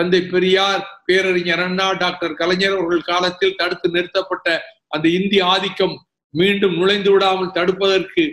தந்தை பெரியார் பேரறிஞர் அண்ணா டாக்டர் கலைஞர் அவர்கள் காலத்தில் தடுத்து நிறுத்தப்பட்ட அந்த இந்திய ஆதிக்கம் மீண்டும் நுழைந்து விடாமல் தடுப்பதற்கு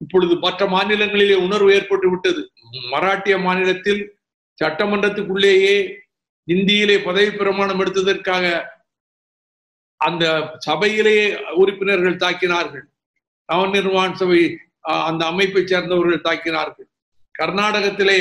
இப்பொழுது மற்ற மாநிலங்களிலே உணர்வு ஏற்பட்டு விட்டது. மராட்டிய மாநிலத்தில் சட்டமன்றத்துக்குள்ளேயே இந்தியிலே பதவி பிரமாணம் எடுத்ததற்காக அந்த சபையிலேயே உறுப்பினர்கள் தாக்கினார்கள். நவநிர்வாண் சபை அந்த அமைப்பை சேர்ந்தவர்கள் தாக்கினார்கள். கர்நாடகத்திலே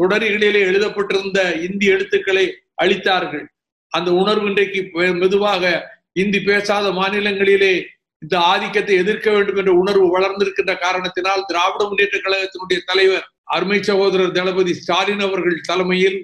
தொடரிகளிலே எழுதப்பட்டிருந்த இந்தி எழுத்துக்களை அளித்தார்கள் அந்த உணர்வு இன்றைக்கு மெதுவாக இந்தி பேசாத மாநிலங்களிலே இந்த ஆதிக்கத்தை எதிர்க்க வேண்டும் என்ற உணர்வு வளர்ந்திருக்கின்ற காரணத்தினால் திராவிட முன்னேற்ற கழகத்தினுடைய தலைவர் அருமை சகோதரர் தளபதி ஸ்டாலின் அவர்கள் தலைமையில்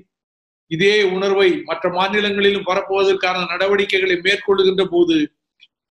இதே உணர்வை மற்ற மாநிலங்களிலும் பரப்புவதற்கான நடவடிக்கைகளை மேற்கொள்ளுகின்ற போது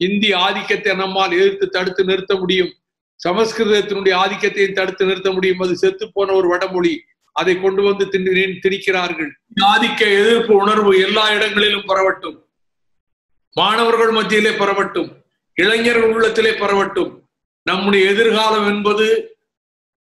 இந்தி ஆதிக்கத்தை நம்மால் எதிர்த்து தடுத்து நிறுத்த முடியும். சமஸ்கிருதத்தினுடைய ஆதிக்கத்தையும் தடுத்து நிறுத்த முடியும். அது செத்து போன ஒரு வடமொழி. அதை கொண்டு வந்து திணிக்கிறார்கள். ஜாதிக்க எதிர்ப்பு உணர்வு எல்லா இடங்களிலும் பரவட்டும். மாணவர்கள் மத்தியிலே பரவட்டும். இளைஞர்கள் உள்ளத்திலே பரவட்டும். நம்முடைய எதிர்காலம் என்பது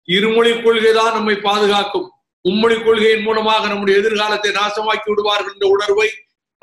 இருமொழி கொள்கை தான் நம்மை பாதுகாக்கும். மும்மொழி கொள்கையின் மூலமாக நம்முடைய எதிர்காலத்தை நாசமாக்கி விடுவார்கள் என்ற உணர்வை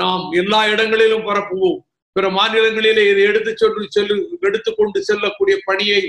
நாம் எல்லா இடங்களிலும் பரப்புவோம். பிற மாநிலங்களிலே இதை எடுத்து சொல்லி செல்லு எடுத்துக்கொண்டு செல்லக்கூடிய பணியை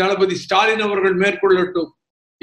தளபதி ஸ்டாலின் அவர்கள் மேற்கொள்ளட்டும்.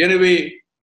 எனவே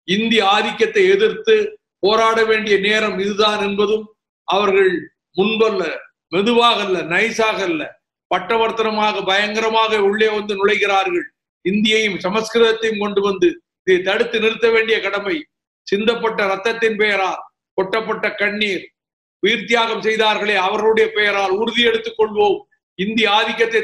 இந்திய ஆதிக்கத்தை எதிர்த்து போராட வேண்டிய நேரம் இதுதான் என்பதும் அவர்கள் முன்பல்ல மெதுவாக அல்ல நைஸாக அல்ல பட்டவர்த்தனமாக பயங்கரமாக உள்ளே வந்து நுழைகிறார்கள். இந்தியையும் சமஸ்கிருதத்தையும் கொண்டு வந்து இதை தடுத்து நிறுத்த வேண்டிய கடமை சிந்தப்பட்ட ரத்தத்தின் பெயரால் கொட்டப்பட்ட கண்ணீர் உயிர் தியாகம் செய்தார்களே அவர்களுடைய பெயரால் உறுதி எடுத்துக் கொள்வோம். இந்திய ஆதிக்கத்தை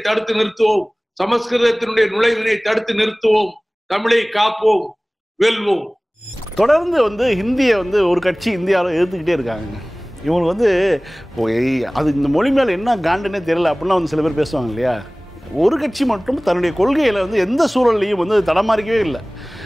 தடுத்து நிறுத்துவோம். சமஸ்கிருதத்தினுடைய நுழைவினை தடுத்து நிறுத்துவோம். தமிழை காப்போம். வெல்வோம். தொடர்ந்து வந்து ஹிந்தியை வந்து ஒரு கட்சி இந்தியாவில் எதிர்த்துக்கிட்டே இருக்காங்க. இவங்க வந்து அது இந்த மொழி மேலே என்ன காண்டுனே தெரியல. அப்படிலாம் வந்து சில பேர் பேசுவாங்க இல்லையா? ஒரு கட்சி மட்டும் தன்னுடைய கொள்கையில் வந்து எந்த சூழல்லையும் வந்து தடமாறிக்கவே இல்லை.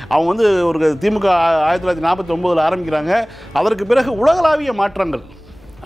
அவங்க வந்து ஒரு திமுக ஆயிரத்தி தொள்ளாயிரத்தி நாற்பத்தி ஒம்போதில் ஆரம்பிக்கிறாங்க. அதற்கு பிறகு உலகளாவிய மாற்றங்கள்.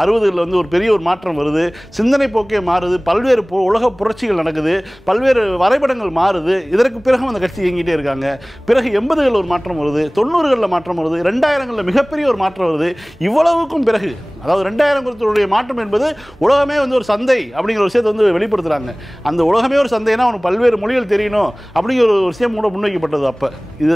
அறுபதுகளில் வந்து ஒரு பெரிய ஒரு மாற்றம் வருது. சிந்தனை போக்கே மாறுது. பல்வேறு பு உலக புரட்சிகள் நடக்குது. பல்வேறு வரைபடங்கள் மாறுது. இதற்கு பிறகும் அந்த கட்சி இயங்கிட்டே இருக்காங்க. பிறகு எண்பதுகளில் ஒரு மாற்றம் வருது. தொண்ணூறுகளில் மாற்றம் வருது. ரெண்டாயிரங்களில் மிகப்பெரிய ஒரு மாற்றம் வருது. இவ்வளவுக்கும் பிறகு அதாவது ரெண்டாயிரங்களுடைய மாற்றம் என்பது உலகமே வந்து ஒரு சந்தை அப்படிங்கிற விஷயத்தை வந்து வெளிப்படுத்துகிறாங்க அந்த உலகமே ஒரு சந்தைனா அவனுக்கு பல்வேறு மொழிகள் தெரியணும் அப்படிங்கிற ஒரு விஷயம் கூட முன்வைக்கப்பட்டது அப்போ. இது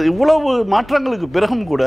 இவ்வளவு மாற்றங்களுக்கு பிறகும் கூட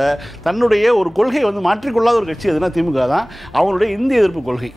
தன்னுடைய ஒரு கொள்கையை வந்து மாற்றிக்கொள்ளாத ஒரு கட்சி எதுனா திமுக தான். அவனுடைய இந்திய எதிர்ப்பு கொள்கை.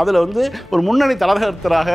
அதில் வந்து ஒரு முன்னணி தலைவர்த்தராக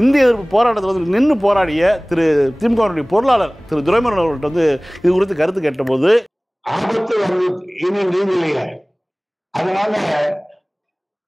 இந்திய எதிர்ப்பு போராட்டத்தில் வந்து நின்று போராடிய திரு திமுகவினுடைய பொருளாளர் திரு துரைமுருகன் அவர்கள்ட்ட வந்து இது குறித்து கருத்து கேட்டபோது ஆபத்து வந்து இனி நீங்கலையே அதனால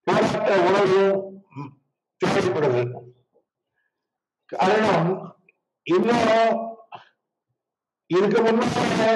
போராட்ட உணர்வு தேவைப்படுது. காரணம் இன்னும் இதுக்கு முன்னாடி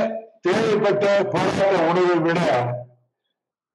தேவைப்பட்ட போராட்ட உணர்வை விட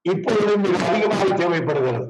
இப்பொழுது மிக அதிகமாக தேவைப்படுகிறது.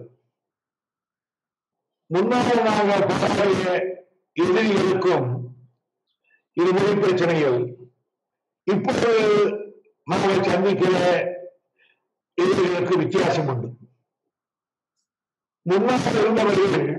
முன்னாள் நாங்கள் போராடிய எதிரிகளுக்கும் இருமொழி பிரச்சனைகள். இப்பொழுது நம்மளை சந்திக்கிற எதிரிகளுக்கு வித்தியாசம் உண்டு. முன்னாள் இருந்தவர்கள்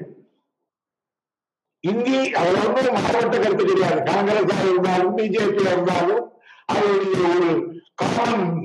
இந்தி அவர் வந்து மாறுபட்ட கருத்து கிடையாது காங்கிரஸாக இருந்தாலும் பிஜேபியா இருந்தாலும் அவருடைய ஒரு காமன்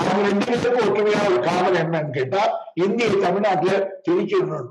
அவங்க ரெண்டு பேருக்கும் ஒற்றுமையான ஒரு காரணம் என்னன்னு கேட்டா இந்திய தமிழ்நாட்டுல திணிக்கணும்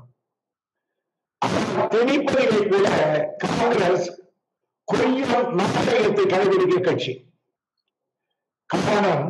அந்த கூட காங்கிரஸ் கொஞ்சம் நாடகத்தை கடைபிடிக்க கட்சி காரணம்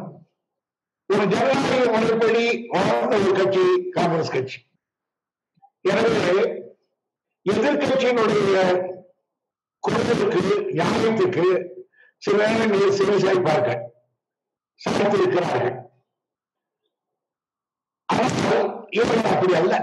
ஒரு ஜனநாயக முறைப்படி வளர்ந்த ஒரு கட்சி காங்கிரஸ் கட்சி எனவே எதிர்கட்சியினுடைய குரலுக்கு நியாயத்துக்கு சில நேரங்களில் சிறை பார்க்க சமைத்திருக்கிறார்கள் ஆனால் இவர்கள் அப்படி அல்ல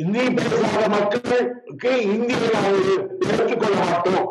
இந்தி பேசாத மக்களுக்கு இந்தியை நாங்கள் எடுத்துக்கொள்ள மாட்டோம்.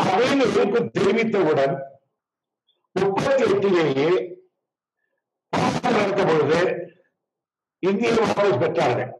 அப்படின்னு எதிர்ப்பு தெரிவித்தவுடன் முப்பத்தி எட்டிலேயே நடத்த பொழுது இந்திய வாபஸ் பெற்றார்கள்.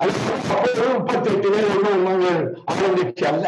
அது அப்போது முப்பத்தி எட்டு பேர் ஒன்றும் நாங்கள் ஆரம்பிச்சு அல்ல.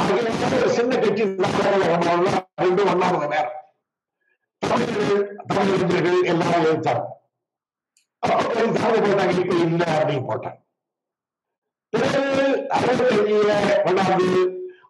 அவர்கள் சின்ன கட்சி ரெண்டு ஒன்றாவது நேரம். தமிழர்கள் தமிழர்கள் எல்லாரும் எழுத்தாங்க தாங்க போட்டாங்க இப்ப இல்ல அப்படின்னு போட்டாங்க பிறகு அறுபத்தஞ்சுல கொண்டாந்து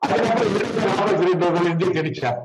அதுக்கப்புறம் இருபத்தி நாற்பத்தி ரெண்டு இந்திய தெரிச்சாங்க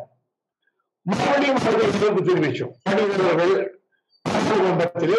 மறுபடியும் அவர்கள் எதிர்ப்பு தெரிவிச்சோம்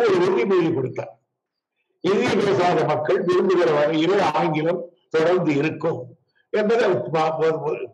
ஒரு உறுதிமொழி கொடுத்தார். இந்திய பேசாத மக்கள் விரும்புகிற வகையிலே ஆங்கிலம் தொடர்ந்து இருக்கும் என்பதை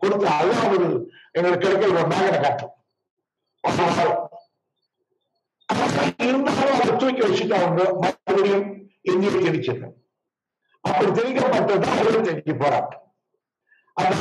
கொடுத்த அதுதான் ஒரு எங்களுக்கு கிடைக்கிற ஒரு காட்டும். இருந்தாலும் அதை தூக்கி அவங்க மறுபடியும் இந்திய திணிச்சிருக்கோம் அப்படி திணிக்கப்பட்டது அறுபத்தஞ்சு போராட்டம் அந்த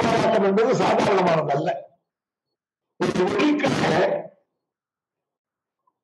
போராட்டம் என்பது சாதாரணமானதல்ல ஒரு மொழிக்காக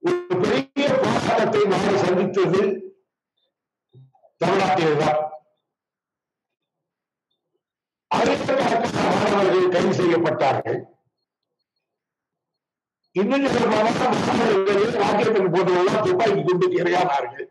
ஒரு பெரிய போராட்டத்தை நாங்கள் சந்தித்தது தமிழ்நாட்டில் தான் ஆயிரக்கணக்கான மாணவர்கள் கைது செய்யப்பட்டார்கள். இன்னும் சில மாவட்ட போட்டவர்கள் துப்பாக்கி குண்டு இரையானார்கள்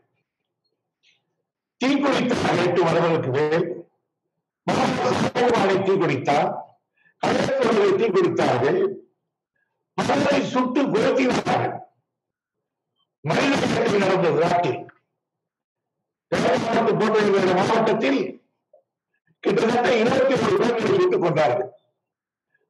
தீக்குளித்தார் அழைத்து வரவனுக்கு மேல் மாணவர்களை தீக்குளித்தார். கலைஞர்களை தீக்குளித்தார்கள். மகளை சுட்டு குலத்தினார்கள் மனிதர்கள் நடந்தது நாட்டில் மாவட்ட போன்ற மாவட்டத்தில் கிட்டத்தட்ட இருபத்தி ஒரு பேர்களை சுட்டுக் கொண்டார்கள்.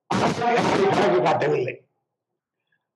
ஆனால் யாரும் கணக்கு காட்டவில்லை.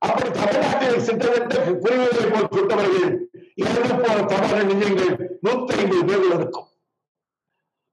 அப்படி தமிழ்நாட்டில் சித்தமிட்ட புரிவதை போல் சுட்டவர்கள் இறந்து போன தமிழக நெஞ்சங்கள் நூத்தி ஐம்பது பேர்கள் இருக்கும்.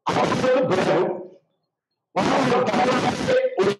அவர்களுக்கு பிறகு தமிழ்நாட்டிலே ஒரு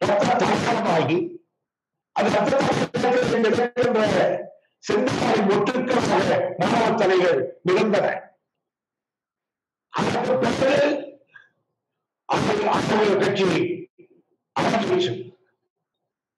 ரத்த தாக்கமாகி அது ரத்த நடக்கின்ற சிந்தனை ஒட்டுக்கமாக மாணவ தலைகள் நிகழ்ந்தன அதற்கு பிறகு அந்த கட்சி ஆரம்பிச்சு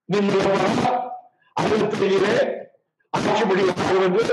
நீங்கள் அறுபத்திலே ஆட்சி முடிவாக வந்து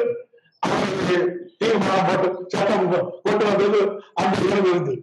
அவர்கள் தீர்மானம் போட்டு சட்டம் கொண்டு வந்தது அந்த நிலைமை இருந்து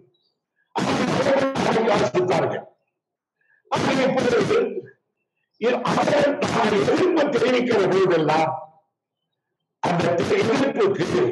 ஆரம்பித்தார்கள் அவர்கள் எதிர்ப்பு தெரிவிக்கிற போதெல்லாம் அந்த எதிர்ப்புக்கு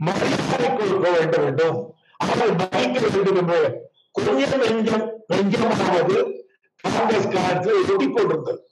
மரியாதை கொடுக்க வேண்டும். வேண்டும் அவர்கள் மதிக்க வேண்டும் கொஞ்சம் நெஞ்சம் நெஞ்சமாவது காங்கிரஸ் காலத்தில் ஒட்டி போட்டிருந்தது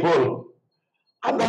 போல் அந்த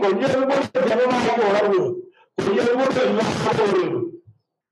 கொஞ்சம் கூட ஜனநாயக உணர்வு கொஞ்சம் கூட இல்லாத ஒரு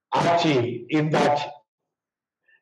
ஆட்சி. இந்த ஆட்சி.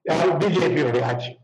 யாரும் பிஜேபியுடைய ஆட்சி.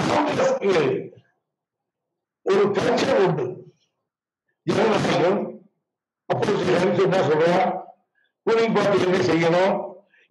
காங்கிரஸ்க்கு ஒரு பிரச்சனை உண்டு. ஜனநாயகம் அப்போ என்ன சொல்றோம் கூலிங் பார்ட்டி என்ன செய்யணும்.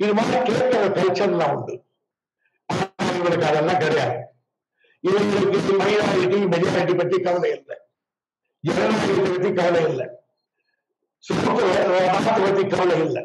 இது மாதிரி கேட்கிற கல்ச்சர்லாம் உண்டு. இவங்களுக்கு அதெல்லாம் கிடையாது. இவங்களுக்கு மைனாரிட்டி மெஜாரிட்டி பற்றி கவலை இல்லை. ஜனநாயகத்தை பற்றி கவலை இல்லை. சுத்தத்தை பற்றி கவலை இல்லை.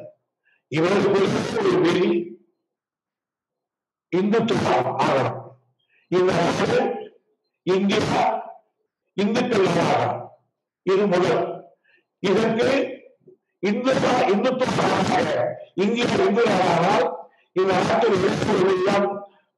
இவர்களுக்கு ஒரு வெளி இந்துத்துவம் ஆகணும் இவர்கள் இந்தியா இந்துக்கள் ஆகணும் இது முதல். இதற்கு இந்து இந்துத்துவமாக இந்தியா இந்துவானால் இந்த நாட்டில் விழிப்புணர்வு எல்லாம்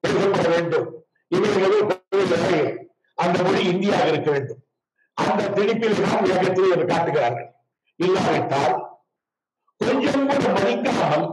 பேசப்பட வேண்டும் இவர்களது அந்த மொழி இந்தியாக இருக்க வேண்டும். அந்த திணிப்பில் தான் உலகத்தில் காட்டுகிறார்கள். இல்லாவிட்டால் கொஞ்சம் கூட மதிக்காமல்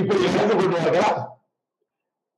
இப்படி நடந்து கொள்வார்களா?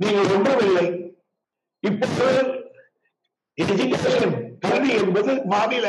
நீங்கள் ஒன்றுமில்லை. இப்போது எஜுகேஷன் கல்வி என்பது மாநில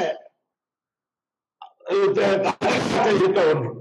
இருக்க ஒன்று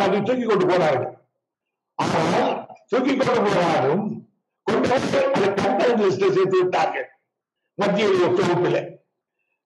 அதை தூக்கி கொண்டு போனார்கள் ஆனால் தூக்கி கொண்டு போனாலும் கொண்டு அதை கண்டென்ட் லிஸ்ட் சேர்த்து விட்டார்கள் மத்திய தொகுப்பில்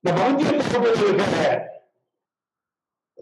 இந்த மத்திய தொகுப்பில் இருக்கிற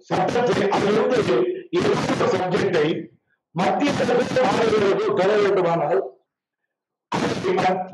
சட்டத்தை அதிலிருந்து இருபது சப்ஜெக்டை மத்திய மாநிலங்களுக்கு பெற வேண்டுமானால்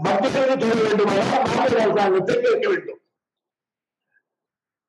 மத்திய பெற வேண்டுமானால் மாநில அரசாங்கத்தை கேட்க வேண்டும்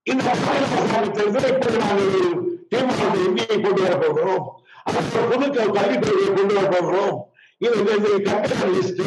இந்த மாநில அரசாங்கத்திலிருந்து இப்போது நாங்கள் ஒரு தீர்மானத்தை இந்தியை கொண்டு வர போகிறோம். அப்புறம் புது க- கொள்கையை கொண்டு வர போகிறோம். இது கட்டண லிஸ்ட்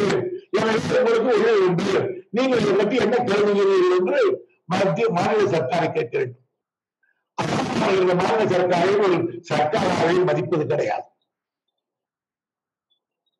உங்களுக்கு உள்ளே உண்டு நீங்கள் இதை பற்றி என்ன கருதுகிறீர்கள் என்று மத்திய மாநில சர்க்காரை கேட்க வேண்டும். இந்த மாநில சர்க்காரை ஒரு சர்க்காராக மதிப்பது கிடையாது.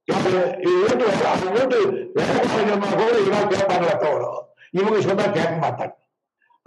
இவங்க வீட்டு அவங்க வீட்டு கூட இவங்க கேட்பாங்களா தவிர இவங்க சொன்னா கேட்க மாட்டாங்க.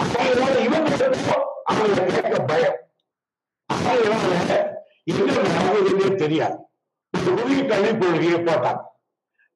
அப்பாவோட இவங்க இருக்கோ அவங்களை கேட்க பயம். அப்பாவோட என்ன நடந்ததுன்னே தெரியாது. ஒரு புதிய கல்விக் கொள்கையை போட்டாங்க.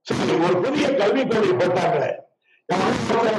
சரி ஒரு புதிய கல்விக் கொள்கை போட்டாங்களே.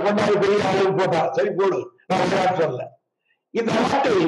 கொண்டாடி பெரிய ஆளு போட்டா சரி போடு. நான் சொல்ல சொல்லல இந்த நாட்டில்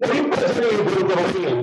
மொழி பிரச்சனையை பொறுத்த வகையில்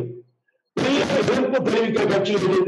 பெரிய எதிர்ப்பு தெரிவிக்கிற கட்சி இது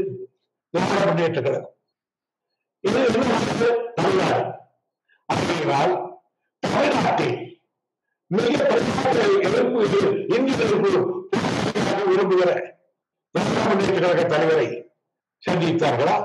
திராவிட முன்னேற்ற கழகம். இது என்ன நாடு? தமிழ்நாடு. அப்படின்னால் தமிழ்நாட்டில் மிக பரிமாற்ற எதிர்ப்பு விரும்புகிற முன்னேற்ற கழக தலைவரை சந்தித்தார்களா?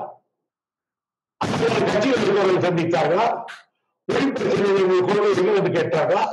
கட்சியில் இருக்கிறவர்கள் சந்தித்தார்களா? மொழி பிரச்சனைகள் கொள்கைகள் என்று கேட்டார்களா?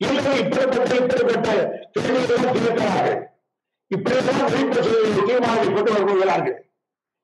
இல்லை இப்படிப்பட்ட இப்படிப்பட்ட கேள்விகளும் கேட்கிறார்கள் இப்படியெல்லாம் மொழி பிரச்சனைகளை தீர்மானத்தை கொண்டு வருகிறார்கள்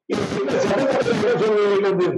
இந்த சட்டத்தை சொல்வதிலிருந்து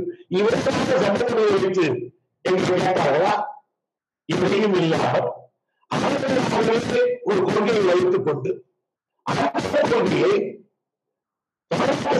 வைத்து என்று கேட்டார்களா? இவரையும் இல்லாமல் அவர்களுக்கு ஒரு கொள்கையை வைத்துக் கொண்டு அந்த கொள்கையை தமிழ்நாட்டு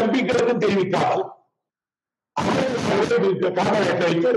எம்பிக்களுக்கு தெரிவிக்காமல் காரணத்தை வைத்து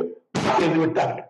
செய்து விட்டார்கள்.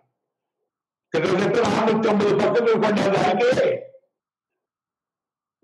கிட்டத்தட்ட நானூத்தி ஐம்பது பக்கங்கள் கொண்ட அந்த அறிக்கையை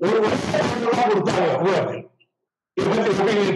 ஒரு வருஷம் கொடுத்தாங்க ஊழல் இருபத்தி உதவியை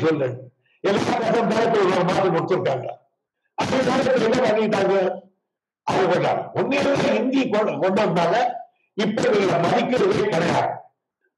எல்லா கட்டம் பேரத்தில் ஒரு மாதிரி கொடுத்துருக்காங்க அந்த காலத்துல என்ன பண்ணிட்டாங்க? அது கொண்டாங்க. உண்மையிலே இந்தி கொண்டு கொண்டு வந்தாங்க. இப்ப இவங்களை மதிக்கிறதே கிடையாது.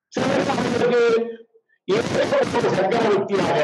சிலருக்கு ஏற்பட்ட சக்கரவர்த்தியாக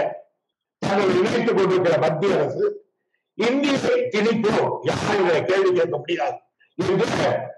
தங்களை இணைத்துக் கொண்டிருக்கிற மத்திய அரசு இந்தியை திணிப்போம். யாரும் இதை கேள்வி கேட்க முடியாது. என்று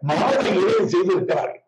மாதிரிகளை செய்திருக்கிறார்கள்.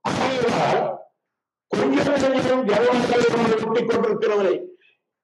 ஆகையினால் கொஞ்சம் கொஞ்சம் ஜனநாயகம் ஒட்டிக் கொண்டிருக்கிறவரை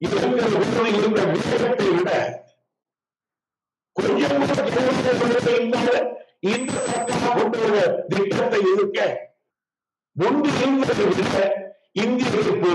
இருக்கிற விஷயத்தை விட கொஞ்சம் இந்த சட்டம் கொண்டு வர திட்டத்தை இருக்க முன்பு இருந்ததை விட இந்தியர்களுக்கு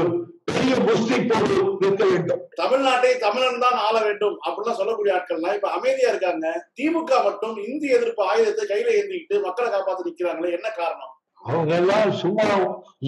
பெரிய முஸ்லி போட்டு நிற்க வேண்டும். தமிழ்நாட்டை தமிழன் தான் ஆள வேண்டும் அப்படிலாம் சொல்லக்கூடிய ஆட்கள்லாம் இப்ப அமைதியா இருக்காங்க. திமுக மட்டும் இந்தி எதிர்ப்பு ஆயுதத்தை கையில ஏந்திக்கிட்டு மக்களை காப்பாத்தி நிக்கிறாங்களே என்ன காரணம்? அவங்க எல்லாம் சும்மா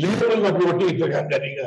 லேபிள் அப்படி ஒட்டிட்டு இருக்காங்க நீங்க.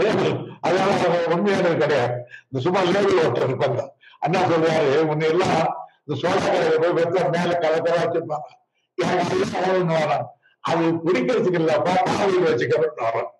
லேபிள். அதனால உண்மையானது கிடையாது. இந்த சும்மா லேபிள் ஒருத்தர் இருப்பாங்க. அண்ணா சொல்றாரு முன்ன எல்லாம் இந்த சோழக்கரையில போய் வெத்த மேல கலக்கலா வச்சிருப்பாங்க. எனக்கு வரான் அது குடிக்கிறதுக்கு இல்லப்பா பாவையில் வச்சுக்கிறோம்னு வரோம்.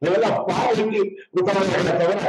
இதெல்லாம் பாவைக்கு உத்தரவுகளை தவிர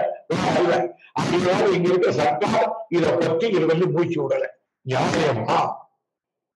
அல்ல அப்படின்னால இங்க இருக்க சர்க்கார் இதை பற்றி இது வந்து மூச்சு விடல. நியாயமா?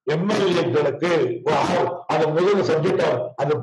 எம்எல்ஏக்களுக்கு அது முதல் சப்ஜெக்ட் அந்த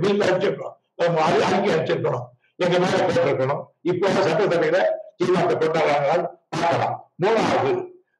பில் அடிச்சிருக்கணும் நம்ம அறிக்கை அடிச்சிருக்கணும் எங்க மேல போட்டிருக்கணும் இப்ப சட்டசபையில தீர்மானத்தை கொண்டாடுறாங்க பார்க்கலாம். மூணாவது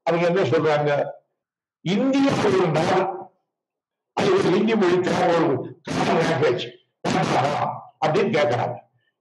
அவங்க என்ன சொல்றாங்க? இந்திய ஒரு நாள் அது ஒரு இந்தி மொழி தேவை ஒரு காமன் லாங்குவேஜ் அப்படின்னு கேட்கறாங்க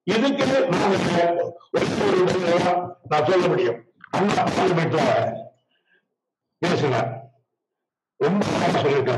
இதுக்கு நாங்க ஒரு நான் சொல்ல முடியும். அண்ணா பார்லிமெண்ட்ல பேசினார் ரொம்ப அழகா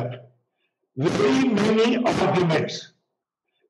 very many arguments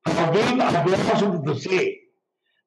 arguments have been advanced to say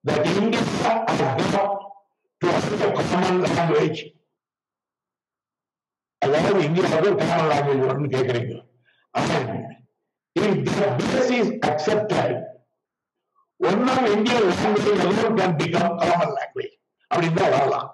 that India has got to have a common language. அதாவது இந்தியாவுக்கு ஒரு காமன் லாங்குவேஜ் வரும்னு கேட்குறீங்க ஆனால் if the base is accepted, one of Indian language alone can become common language. அப்படின்னு தான் வரலாம்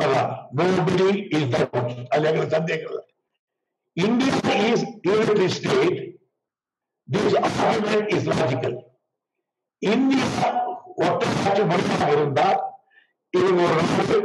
வரலாம் nobody is that அதுல எங்களுக்கு சந்தேகம் இல்லை India is unitary state. This argument is logical. India ஒற்றையாட்சி மொழியாக இருந்தால் இவங்க ஒரு நாடு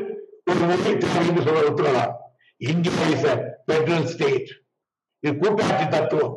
ஒரு மொழி தேவைன்னு சொல்ல ஒத்துக்கலாம் India is a federal state. இது கூட்டாட்சி தத்துவம்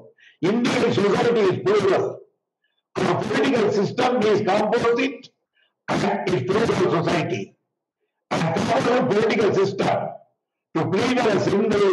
Indian society is plural. Our political system is composite and is plural society. And common political system to create a single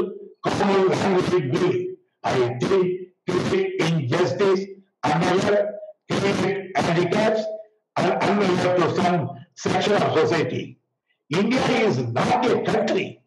common language bill, I think create injustice, another create handicaps, and unaware to some section of society. India is not a country.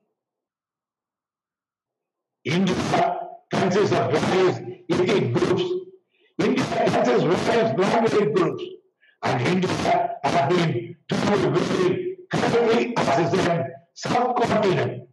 India consists of various ethnic groups. India consists of various language groups. And India has been treated very clearly as a subcontinent.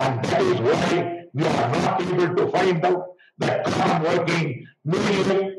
And that is why we are not able to find out that I'm working medium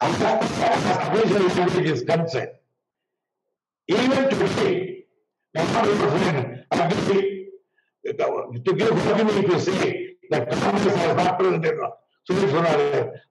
as far as original language is concerned. Even today, my father was saying, agree, to give argument to say that Congress has not presented சொல்லி சொன்னாரு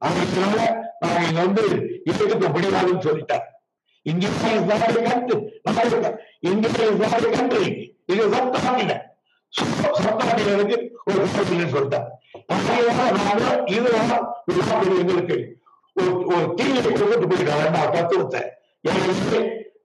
அதனால நாங்க இங்க வந்து இயக்கத்தை முடியாதுன்னு சொல்லிட்டார் India is not a country India is not ஒரு சொல்லிட்டார் எங்களுக்கு ஒரு ஒரு தீயை கொடுத்து போயிருக்காங்க நான் தத்துவத்தை எனவே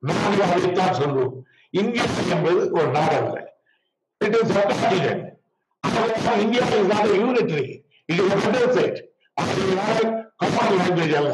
நாங்கள் அதைத்தான் சொல்லுவோம் இந்தியா என்பது ஒரு நாடு அல்ல it is India is not unitary இது ஒரு ஃபெடரல் அதனால லாங்குவேஜ் அல்ல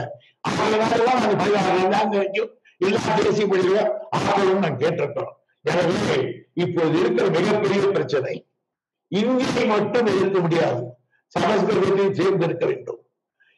அதனாலதான் நாங்க பதினாறு லாங்குவேஜும் எல்லா தேசிய மொழிகளும் ஆகணும் நான் கேட்டிருக்கிறோம் எனவே இப்போது இருக்கிற மிகப்பெரிய பிரச்சனை இங்கே மட்டும் எதிர்க்க முடியாது சமஸ்கிருதத்தை சேர்ந்திருக்க வேண்டும்.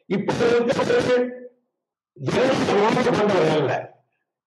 இப்ப இருக்கிறவர்கள் ஜனநாயக அல்ல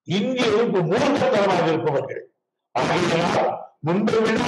இந்திய எதிர்ப்பு மூலத்தனமாக இருப்பவர்கள். ஆகையினால் முன்பை விட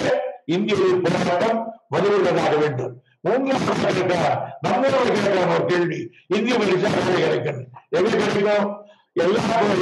இந்திய போராட்டம் வலுவுள்ளதாக வேண்டும். நம்மளோட கேட்கிற ஒரு கேள்வி. இந்திய மனுஷன் கிடைக்கணும் எங்க கிடைக்கும் எல்லாரும்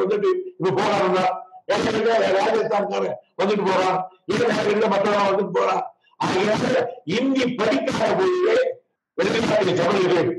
வந்துட்டு இப்ப போறாங்க ராஜஸ்தான்காரன் வந்துட்டு போறான். இல்ல மற்றவங்க வந்துட்டு போறான். அதனால இந்தி படிக்காத போதே வெளிநாட்டு தமிழர்கள்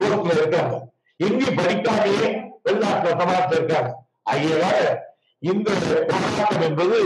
பொறுப்புல இருக்காங்க. இந்தி படிக்காமலே வெளிநாட்டு தமிழ்நாட்டில் இருக்காங்க. ஆகையால இந்த போராட்டம் என்பது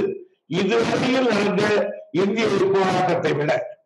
இதுவரையில் நடந்த இந்திய ஒரு போராட்டத்தை விட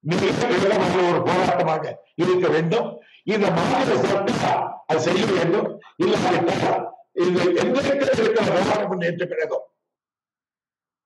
மிக விவரமான ஒரு போராட்டமாக இருக்க வேண்டும். இந்த மாநில சட்டம் அது செய்ய வேண்டும். இல்லாவிட்டால் இந்த எங்களுக்கு இருக்கிற போராட்ட முன்னேற்ற கழகம்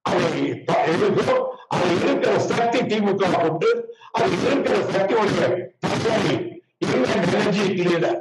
அதை எழுதும் அது இருக்கிற சக்தி திமுக கொண்டு அது இருக்கிற சக்தியுடைய தற்கொலை எனர்ஜி லீடர்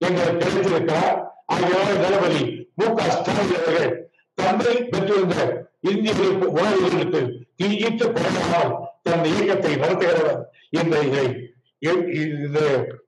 எங்களுக்கு கிடைத்திருக்கிறார் ஆகியோர தளபதி மு க ஸ்டாலின் அவர்கள் தந்தை பெற்றிருந்த இந்திய உணர்வுகளுக்கு தீயிட்டு பிறந்தால் தன் இயக்கத்தை நடத்துகிறவர் என்ற இதை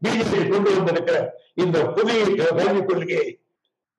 பிஜேபி கொண்டு வந்திருக்கிற இந்த புதிய கல்விக் கொள்கையை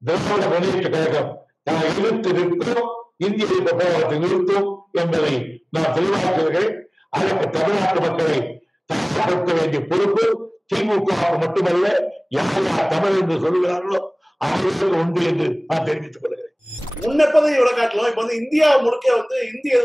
திராவிட முன்னேற்ற கழகம். நான் இழுத்து நிற்கிறோம் இந்திய இந்த போராட்டத்தை நிறுத்தும் என்பதை நான் தெளிவாக்குகிறேன். அதற்கு தமிழ்நாட்டு மக்களை தயார்படுத்த வேண்டிய பொறுப்பு திமுக மட்டுமல்ல யார் யார் தமிழ் என்று சொல்கிறார்களோ அவர்களுக்கு உண்டு என்று நான் தெரிவித்துக் கொள்கிறேன். முன்னப்பதை இவ்வளவு காட்டலாம் இப்ப வந்து இந்தியா முழுக்க வந்து இந்திய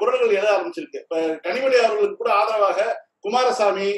குரல்கள் எழ ஆரம்பிச்சிருக்கு. இப்ப கனிமொழி அவர்களுக்கு கூட ஆதரவாக குமாரசாமி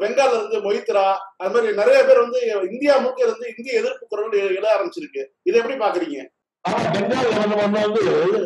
பெங்கால்ல இருந்து மொய்த்ரா அது மாதிரி நிறைய பேர் வந்து இந்தியா முழுக்க இருந்து இந்திய எதிர்ப்பு குரல்கள் எழ ஆரம்பிச்சிருக்கு. இதை எப்படி பாக்குறீங்க? ஆனா பெங்கால் வந்து வந்து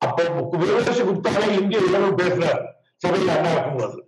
அப்ப விவசாய குப்தாவே இந்திய உலகம் பேசுறார். சபையில் அண்ணா இருக்கும்போது.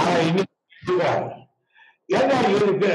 ஆனா இன்னைக்கு ஏன்னா இருக்கு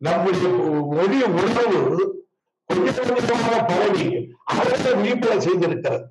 நம்முடைய மொழி உணவு கொஞ்சம் கொஞ்சமாக பரவி அவர்கள் விழிப்புணர்வு செய்திருக்கிறது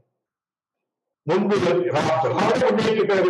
முன்பு திராவிட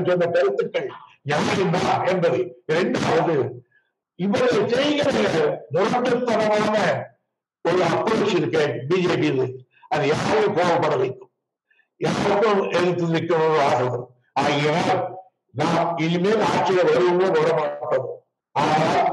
சொன்ன கருத்துக்கள்? நியாயம்தான் என்பது? இரண்டாவது இவர்கள் செய்கிற முரட்டுத்தனமான ஒரு அப்ரோச் இருக்கு பிஜேபி இது. அது யாரையும் கோபப்பட வைக்கும். யாருக்கும் எதிர்த்து நிற்கணும் ஆசை வரும் நாம் இனிமேல் ஆட்சியில் வருவோம் வரமாட்டோம் ஆனால்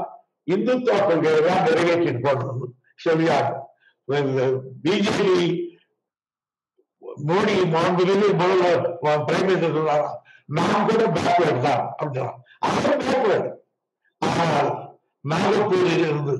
இந்துத்துவ கொள்கையை தான் நிறைவேற்றிட்டு போனது செவியாக பிஜேபி மோடி மாண்புமிகு முதல்வர் பிரைம் மினிஸ்டர் சொன்னாரா நான் கூட பேக்வேர்ட் தான் அப்படின்னா அவர் பேக்வேர்ட் ஆனால் நாகப்பூரில் இருந்து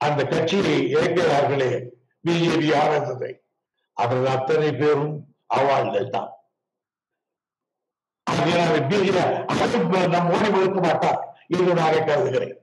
அந்த கட்சியை இயக்கிறார்களே பிஜேபி ஆனந்தத்தை அவர்கள் அத்தனை பேரும் அவாள்கள் தான். பிஜேபி நம் மோடி கொடுக்க மாட்டார் என்று நான் கருதுகிறேன்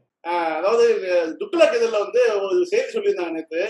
அதாவது துக்ளக் இதுல வந்து ஒரு செய்தி சொல்லியிருந்தாங்க நேற்று.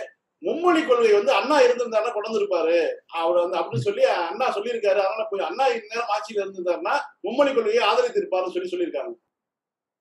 மும்மொழி கொள்கை வந்து அண்ணா இருந்திருந்தாருன்னா கொண்டு வந்திருப்பாரு. அவர் வந்து அப்படின்னு சொல்லி அண்ணா சொல்லியிருக்காரு. அதனால போய் அண்ணா இந்நேரம் ஆட்சியில இருந்திருந்தாருன்னா மும்மொழி கொள்கையை ஆதரித்திருப்பாருன்னு சொல்லி சொல்லியிருக்காங்க.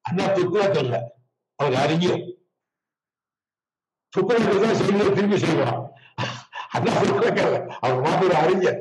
அண்ணா துக்குளம் இல்ல அவர் அறிஞர். துக்குளத்துக்கு தான் செய்தியை திரும்பி செய்வான் அவர் மாதிரி அறிஞர்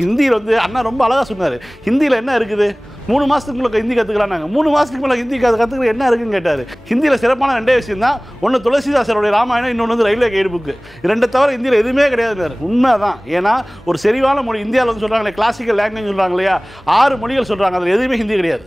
ஹிந்தியில் வந்து அண்ணா ரொம்ப அழகா சொன்னாரு. ஹிந்தியில என்ன இருக்குது? மூணு மாதத்துக்கு உங்களுக்கு ஹிந்தி கத்துக்கலாம் மூணு மாசத்துக்கு மேல ஹிந்தி கத்து என்ன இருக்குன்னு கேட்டாரு. ஹிந்தியில சிறப்பான ரெண்டே விஷயம் தான் ஒன்று துளசிதாசருடைய ராமாயணம் இன்னொன்று வந்து ரயில்வே கைடு புக்கு ரெண்டை தவிர ஹிந்தியில் எதுவுமே கிடையாது உண்மைதான். ஏன்னா ஒரு செறிவான மொழி இந்தியாவில் வந்து சொல்றாங்களே கிளாசிக்கல் லாங்குவேஜ் சொல்றாங்க இல்லையா? ஆறு மொழிகள் சொல்றாங்க. அதில் எதுவுமே ஹிந்தி கிடையாது.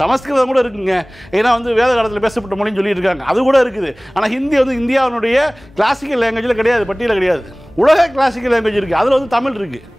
சமஸ்கிருதம் கூட இருக்குங்க. ஏன்னா வந்து வேத காலத்தில் பேசப்பட்ட மொழின்னு சொல்லிட்டு இருக்காங்க அது கூட இருக்குது. ஆனால் ஹிந்தி வந்து இந்தியாவினுடைய கிளாசிக்கல் லாங்குவேஜில் கிடையாது பட்டியலில் கிடையாது. உலக கிளாசிக்கல் லாங்குவேஜ் இருக்குது அதில் வந்து தமிழ் இருக்குது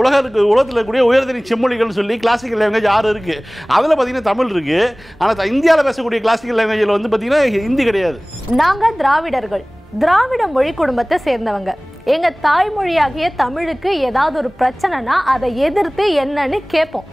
உலக இருக்கு உலகத்தில் இருக்கக்கூடிய உயர்தனி செம்மொழிகள்னு சொல்லி கிளாசிக்கல் லாங்குவேஜ் ஆறு இருக்குது அதில் பார்த்தீங்கன்னா தமிழ் இருக்குது ஆனால் இந்தியாவில் பேசக்கூடிய கிளாசிக்கல் லாங்குவேஜில் வந்து பார்த்தீங்கன்னா ஹிந்தி கிடையாது. நாங்கள் திராவிடர்கள் திராவிட மொழி குடும்பத்தை சேர்ந்தவங்க. எங்க தாய்மொழியாகிய தமிழுக்கு ஏதாவது ஒரு பிரச்சனைனா அதை எதிர்த்து என்னன்னு கேட்போம்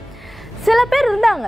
சில பேர் இருந்தாங்க.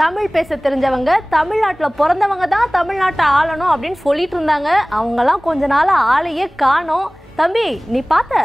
தமிழ் பேச தெரிஞ்சவங்க தமிழ்நாட்டில் பிறந்தவங்க தான் தமிழ்நாட்டை ஆளணும் அப்படின்னு சொல்லிட்டு இருந்தாங்க. அவங்கெல்லாம் கொஞ்ச நாள் ஆளையே காணும். தம்பி நீ பார்த்த?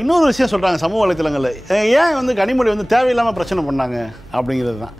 இன்னொரு விஷயம் சொல்கிறாங்க சமூக வலைத்தளங்களில். ஏன் வந்து கனிமொழி வந்து தேவையில்லாமல் பிரச்சனை பண்ணாங்க? அப்படிங்கிறது தான்.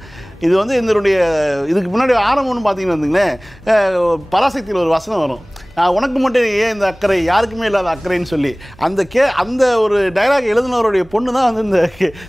இது வந்து இதனுடைய இதுக்கு முன்னாடி ஆரம்பம்னு பார்த்தீங்கன்னு வந்துங்களேன் பராசக்தியில் ஒரு வசனம் வரும். உனக்கு மட்டும் ஏன் இந்த அக்கறை யாருக்குமே இல்லாத அக்கறைன்னு சொல்லி. அந்த கே அந்த ஒரு டைலாக் எழுதினவருடைய பொண்ணு தான் வந்து இந்த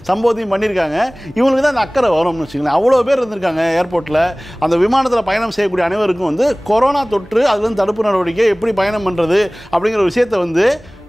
சம்பவத்தையும் பண்ணியிருக்காங்க. இவங்களுக்கு தான் இந்த அக்கறை வரும்னு வச்சுக்கோங்களேன். அவ்வளோ பேர் இருந்திருக்காங்க ஏர்போர்ட்டில் அந்த விமானத்தில் பயணம் செய்யக்கூடிய அனைவருக்கும் வந்து கொரோனா தொற்று அதுலேருந்து தடுப்பு நடவடிக்கை எப்படி பயணம் பண்ணுறது அப்படிங்கிற விஷயத்தை வந்து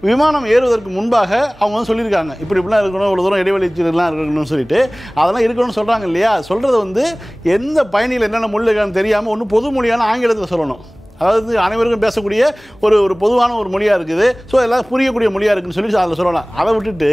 விமானம் ஏறுவதற்கு முன்பாக அவங்க வந்து சொல்லியிருக்காங்க. இப்படி இப்படிலாம் இருக்கணும் இவ்வளோ தூரம் இடைவெளி இருக்கணும்னு சொல்லிட்டு. அதெல்லாம் இருக்கணும்னு சொல்கிறாங்க இல்லையா? சொல்கிறது வந்து எந்த பயணியில் என்னென்ன மொழி இருக்கான்னு தெரியாமல் ஒன்று பொது மொழியான ஆங்கிலத்தில் சொல்லணும். அதாவது அனைவருக்கும் பேசக்கூடிய ஒரு ஒரு பொதுவான ஒரு மொழியாக இருக்குது. ஸோ எல்லாம் புரியக்கூடிய மொழியாக இருக்குன்னு சொல்லி அதில் சொல்லலாம். அதை விட்டுட்டு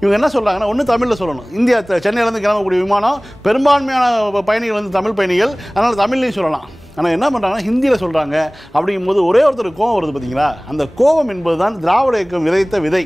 இவங்க என்ன சொல்கிறாங்கன்னா ஒன்று தமிழில் சொல்லணும். இந்தியா சென்னையிலேருந்து கிளம்பக்கூடிய விமானம் பெரும்பான்மையான பயணிகள் வந்து தமிழ் பயணிகள். அதனால் தமிழ்லையும் சொல்லலாம். ஆனால் என்ன பண்ணுறாங்கன்னா ஹிந்தியில் சொல்கிறாங்க அப்படிங்கும்போது ஒரே ஒருத்தர் கோவம் வருது பார்த்தீங்களா அந்த கோபம் என்பது தான் திராவிட இயக்கம் விதைத்த விதை.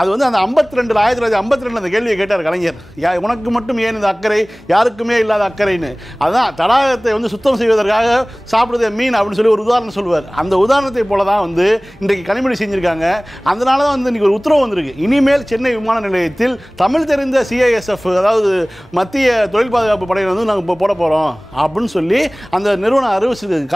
அது வந்து அந்த ஐம்பத்தி ரெண்டு ஆயிரத்தி தொள்ளாயிரத்தி ஐம்பத்தி ரெண்டு அந்த கேள்வியை கேட்டார் கலைஞர். யா உனக்கு மட்டும் ஏன் இந்த அக்கறை? யாருக்குமே இல்லாத அக்கறைன்னு. அதுதான் தடாகத்தை வந்து சுத்தம் செய்வதற்காக சாப்பிடுறது மீன் அப்படின்னு சொல்லி ஒரு உதாரணம் சொல்லுவார் அந்த உதாரணத்தை போல தான் வந்து இன்றைக்கு கனிமொழி செஞ்சுருக்காங்க. அதனால தான் வந்து இன்றைக்கி ஒரு உத்தரவு வந்திருக்கு. இனிமேல் சென்னை விமான நிலையத்தில் தமிழ் தெரிந்த சிஐஎஸ்எஃப் அதாவது மத்திய தொழில் பாதுகாப்பு படையினர் வந்து நாங்கள் இப்போ போட போகிறோம் அப்படின்னு சொல்லி அந்த நிறுவனம் அறிவிச்சதுக்கு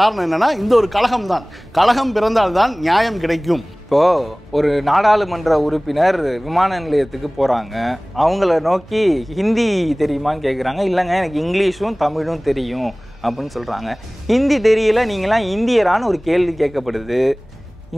காரணம் என்னென்னா இந்த ஒரு கழகம் தான் கழகம் பிறந்தால்தான் நியாயம் கிடைக்கும். இப்போது ஒரு நாடாளுமன்ற உறுப்பினர் விமான நிலையத்துக்கு போகிறாங்க அவங்கள நோக்கி ஹிந்தி தெரியுமான்னு கேட்குறாங்க இல்லைங்க எனக்கு இங்கிலீஷும் தமிழும் தெரியும் அப்படின்னு சொல்கிறாங்க ஹிந்தி தெரியல நீங்களாம் இந்தியரான்னு ஒரு கேள்வி கேட்கப்படுது.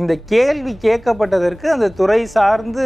இந்த கேள்வி கேட்கப்பட்டதற்கு அந்த துறை சார்ந்து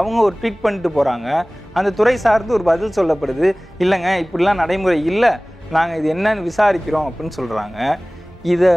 அவங்க ஒரு ட்வீட் பண்ணிட்டு போகிறாங்க அந்த துறை சார்ந்து ஒரு பதில் சொல்லப்படுது. இல்லைங்க இப்படிலாம் நடைமுறை இல்லை. நாங்கள் இது என்னன்னு விசாரிக்கிறோம் அப்படின்னு சொல்கிறாங்க இதை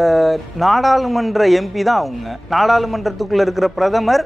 நாடாளுமன்ற எம்பி தான் அவங்க. நாடாளுமன்றத்துக்குள்ள இருக்கிற பிரதமர்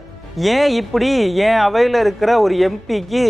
ஏன் இப்படி ஏன் அவையில் இருக்கிற ஒரு எம்பிக்கு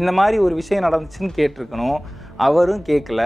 இந்த மாதிரி ஒரு விஷயம் நடந்துச்சுன்னு கேட்டிருக்கணும்? அவரும் கேட்கல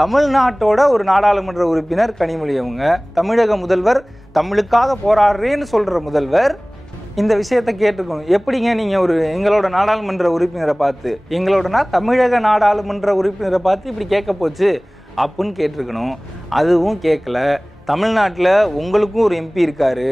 தமிழ்நாட்டோட ஒரு நாடாளுமன்ற உறுப்பினர் கனிமொழி அவங்க. தமிழக முதல்வர் தமிழுக்காக போராடுறேன்னு சொல்கிற முதல்வர் இந்த விஷயத்தை கேட்டிருக்கணும். எப்படிங்க நீங்கள் ஒரு எங்களோட நாடாளுமன்ற உறுப்பினரை பார்த்து எங்களோடனா தமிழக நாடாளுமன்ற உறுப்பினரை பார்த்து இப்படி கேட்க போச்சு? அப்புன்னு கேட்டிருக்கணும். அதுவும் கேட்கல தமிழ்நாட்டில் உங்களுக்கும் ஒரு எம்பி இருக்கார்.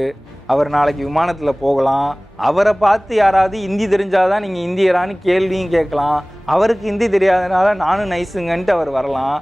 அவர் நாளைக்கு விமானத்தில் போகலாம். அவரை பார்த்து யாராவது ஹிந்தி தெரிஞ்சாதான் நீங்கள் இந்தியரான்னு கேள்வியும் கேட்கலாம். அவருக்கு ஹிந்தி தெரியாதனால நானும் நைஸுங்கன்ட்டு அவர் வரலாம்.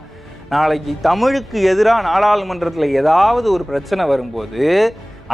நாளைக்கு தமிழுக்கு எதிராக நாடாளுமன்றத்தில் ஏதாவது ஒரு பிரச்சனை வரும்போது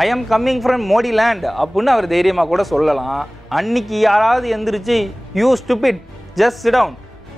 I am coming from Modi land அப்படின்னு அவர் தைரியமாக கூட சொல்லலாம். அன்னைக்கு யாராவது எந்திரிச்சு you stupid just down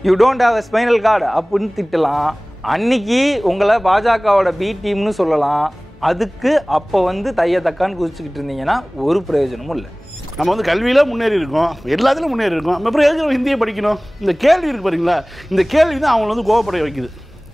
you don't have a spinal cord அப்படின்னு திட்டலாம். அன்னைக்கு உங்களை பாஜகவோட பி டீம்னு சொல்லலாம். அதுக்கு அப்போ வந்து தைய தக்கான்னு குதிச்சுக்கிட்டு இருந்தீங்கன்னா ஒரு பிரயோஜனமும் இல்லை. நம்ம வந்து கல்வியில் முன்னேறி இருக்கோம். எல்லாத்துலையும் முன்னேறி இருக்கோம். நம்ம அப்புறம் எதுக்கு நம்ம ஹிந்தியை படிக்கணும்? இந்த கேள்வி இருக்கு பாருங்களா? இந்த கேள்வி தான் அவங்களை வந்து கோவப்பட வைக்குது.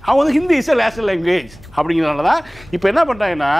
அவங்க வந்து ஹிந்தி இஸ் நேஷனல் லாங்குவேஜ் அப்படிங்கிறனால தான் இப்போ என்ன பண்ணுறாங்கன்னா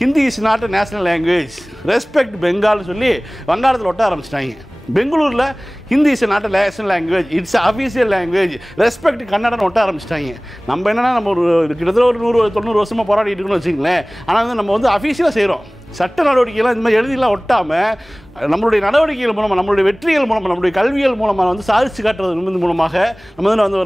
Hindi is not national language respect பெங்கால்னு சொல்லி வங்காளத்தில் ஒட்ட ஆரம்பிச்சிட்டாங்க. பெங்களூரில் Hindi is not national language it's official language respect Kannada ஒட்ட ஆரம்பிச்சிட்டாங்க. நம்ம என்னென்னா நம்ம ஒரு கிட்டத்தட்ட ஒரு நூறு தொண்ணூறு வருஷமாக போராடிட்டு இருக்கணும்னு வச்சுங்களேன் ஆனால் வந்து நம்ம வந்து அஃபீஷியலாக செய்கிறோம் சட்ட நடவடிக்கைலாம் இந்த மாதிரி எழுதிலாம் ஒட்டாமல் நம்மளுடைய நடவடிக்கைகள் மூலமாக நம்மளுடைய வெற்றிகள் மூலமாக நம்மளுடைய கல்வியல் மூலமாக வந்து சாதிச்சு காட்டுறது மூலமாக நம்ம வந்து வந்து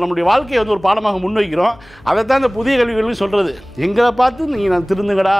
நம்மளுடைய வாழ்க்கையை வந்து ஒரு பாடமாக முன்வைக்கிறோம். அதை தான் இந்த புதிய கல்விகள்னு சொல்கிறது எங்களை பார்த்து நீங்கள் நான் திருந்துங்கடா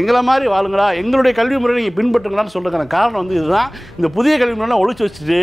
எங்களை மாதிரி வாழுங்கடா எங்களுடைய கல்வி முறையை நீங்கள் பின்பற்றுங்கடான்னு சொல்கிறதுக்கான காரணம் வந்து இதுதான். இந்த புதிய கல்வி முறையெல்லாம் ஒழிச்சு வச்சுட்டு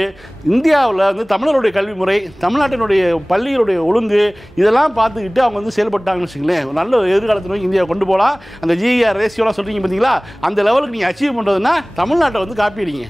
இந்தியாவில் வந்து தமிழருடைய கல்வி முறை தமிழ்நாட்டினுடைய பள்ளிகளுடைய ஒழுங்கு இதெல்லாம் பார்த்துக்கிட்டு அவங்க வந்து செயல்பட்டாங்கன்னு வச்சுங்களேன் நல்ல எதிர்காலத்தை நோக்கி இந்தியா கொண்டு போகலாம். அந்த ஜிஆர் ரேசியோலாம் சொல்கிறீங்க பார்த்தீங்களா? அந்த லெவலுக்கு நீங்கள் அச்சீவ் பண்ணுறதுன்னா தமிழ்நாட்டை வந்து காப்பிடுங்க.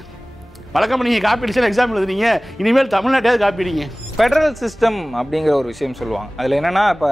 வழக்கமாக நீங்கள் காப்பி அடிச்சு எக்ஸாம் எழுதுனீங்க இனிமேல் தமிழ்நாட்டையாவது காப்பிடுங்க. ஃபெடரல் சிஸ்டம் அப்படிங்கிற ஒரு விஷயம் சொல்லுவாங்க. அதில் என்னென்னா இப்போ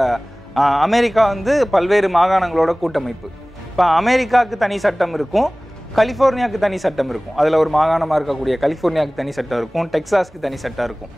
அமெரிக்கா வந்து பல்வேறு மாகாணங்களோட கூட்டமைப்பு. இப்போ அமெரிக்காவுக்கு தனி சட்டம் இருக்கும் கலிஃபோர்னியாவுக்கு தனி சட்டம் இருக்கும். அதில் ஒரு மாகாணமாக இருக்கக்கூடிய கலிஃபோர்னியாவுக்கு தனி சட்டம் இருக்கும் டெக்ஸாஸ்க்கு தனி சட்டம் இருக்கும்.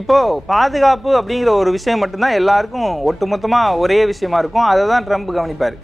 இப்போது பாதுகாப்பு அப்படிங்கிற ஒரு விஷயம் மட்டும்தான் எல்லாருக்கும் ஒட்டுமொத்தமாக ஒரே விஷயமா இருக்கும். அதை தான் ட்ரம்ப் கவனிப்பார்.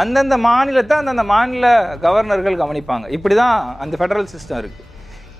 அந்தந்த மாநிலத்தை அந்தந்த மாநில கவர்னர்கள் கவனிப்பாங்க. இப்படி தான் அந்த ஃபெடரல் சிஸ்டம் இருக்குது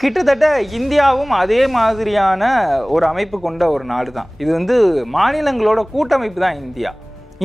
கிட்டத்தட்ட இந்தியாவும் அதே மாதிரியான ஒரு அமைப்பு கொண்ட ஒரு நாடு தான் இது வந்து மாநிலங்களோட கூட்டமைப்பு தான் இந்தியா.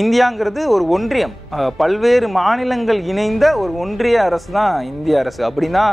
இந்தியாங்கிறது ஒரு ஒன்றியம். பல்வேறு மாநிலங்கள் இணைந்த ஒரு ஒன்றிய அரசு தான் இந்திய அரசு. அப்படின்னா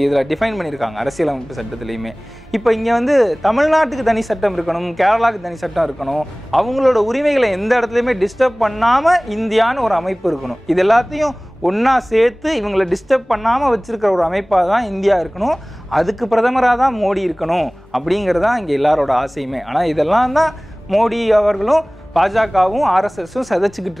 இதில் டிஃபைன் பண்ணியிருக்காங்க அரசியலமைப்பு சட்டத்துலேயுமே. இப்போ இங்கே வந்து தமிழ்நாட்டுக்கு தனி சட்டம் இருக்கணும் கேரளாவுக்கு தனி சட்டம் இருக்கணும் அவங்களோட உரிமைகளை எந்த இடத்துலையுமே டிஸ்டர்ப் பண்ணாமல் இந்தியான்னு ஒரு அமைப்பு இருக்கணும். இது எல்லாத்தையும் ஒன்றா சேர்த்து இவங்களை டிஸ்டர்ப் பண்ணாமல் வச்சுருக்கிற ஒரு அமைப்பாக தான் இந்தியா இருக்கணும். அதுக்கு பிரதமராக தான் மோடி இருக்கணும் அப்படிங்கிறது தான் இங்கே எல்லாரோட ஆசையுமே. ஆனால் இதெல்லாம் தான் மோடி அவர்களும் பாஜகவும் ஆர்எஸ்எஸும் சதைச்சிக்கிட்டு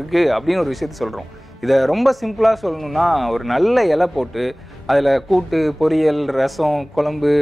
இருக்கு அப்படின்னு ஒரு விஷயத்த சொல்கிறோம் இதை ரொம்ப சிம்பிளாக சொல்லணும்னா ஒரு நல்ல இலை போட்டு அதில் கூட்டு பொரியல் ரசம் குழம்பு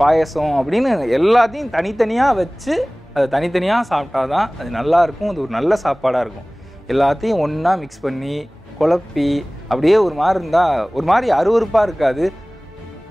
பாயசம் அப்படின்னு எல்லாத்தையும் தனித்தனியாக வச்சு அதை தனித்தனியாக சாப்பிட்டா தான் அது நல்லாயிருக்கும் அது ஒரு நல்ல சாப்பாடாக இருக்கும். எல்லாத்தையும் ஒன்றா மிக்ஸ் பண்ணி குழப்பி அப்படியே ஒரு மாதிரி இருந்தால் ஒரு மாதிரி அருவறுப்பாக இருக்காது.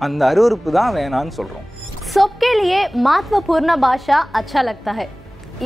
அந்த அருவறுப்பு தான் வேணான்னு சொல்கிறோம் சொப்கேலியே மாத்வபூர்ண பாஷா அச்சா லக்தா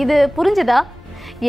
இது புரிஞ்சுதா?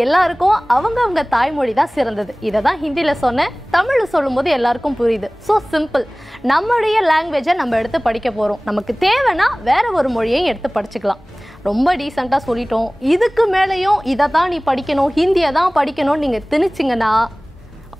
எல்லாருக்கும் அவங்க அவங்க தாய்மொழி தான் சிறந்தது. இதை தான் ஹிந்தியில் சொன்னேன். தமிழில் சொல்லும்போது எல்லாருக்கும் புரியுது. ஸோ சிம்பிள் நம்மளுடைய லாங்குவேஜை நம்ம எடுத்து படிக்க போகிறோம் நமக்கு தேவைன்னா வேற ஒரு மொழியையும் எடுத்து படிச்சுக்கலாம். ரொம்ப டீசெண்டாக சொல்லிட்டோம். இதுக்கு மேலேயும் இதை தான் நீ படிக்கணும் ஹிந்தியை தான் படிக்கணும்னு நீங்கள் திணிச்சிங்கன்னா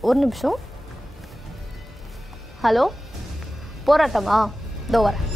ஒரு நிமிஷம். ஹலோ? போராட்டமா? இதோ வரேன்.